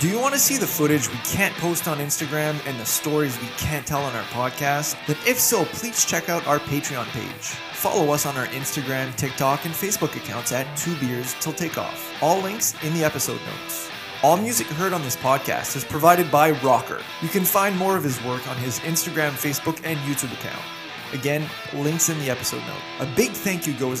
Do you want to see the footage we can't post on Instagram and the stories we can't tell on our podcast? Then, if so, please check out our Patreon page. Follow us on our Instagram, TikTok, and Facebook accounts at Two Beers Till Takeoff. All links in the episode notes. All music heard on this podcast is provided by Rocker. You can find more of his work on his Instagram, Facebook, and YouTube account. Again, links in the episode note. A big thank you goes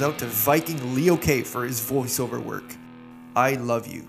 out to Viking Leo K for his voiceover work. I love you.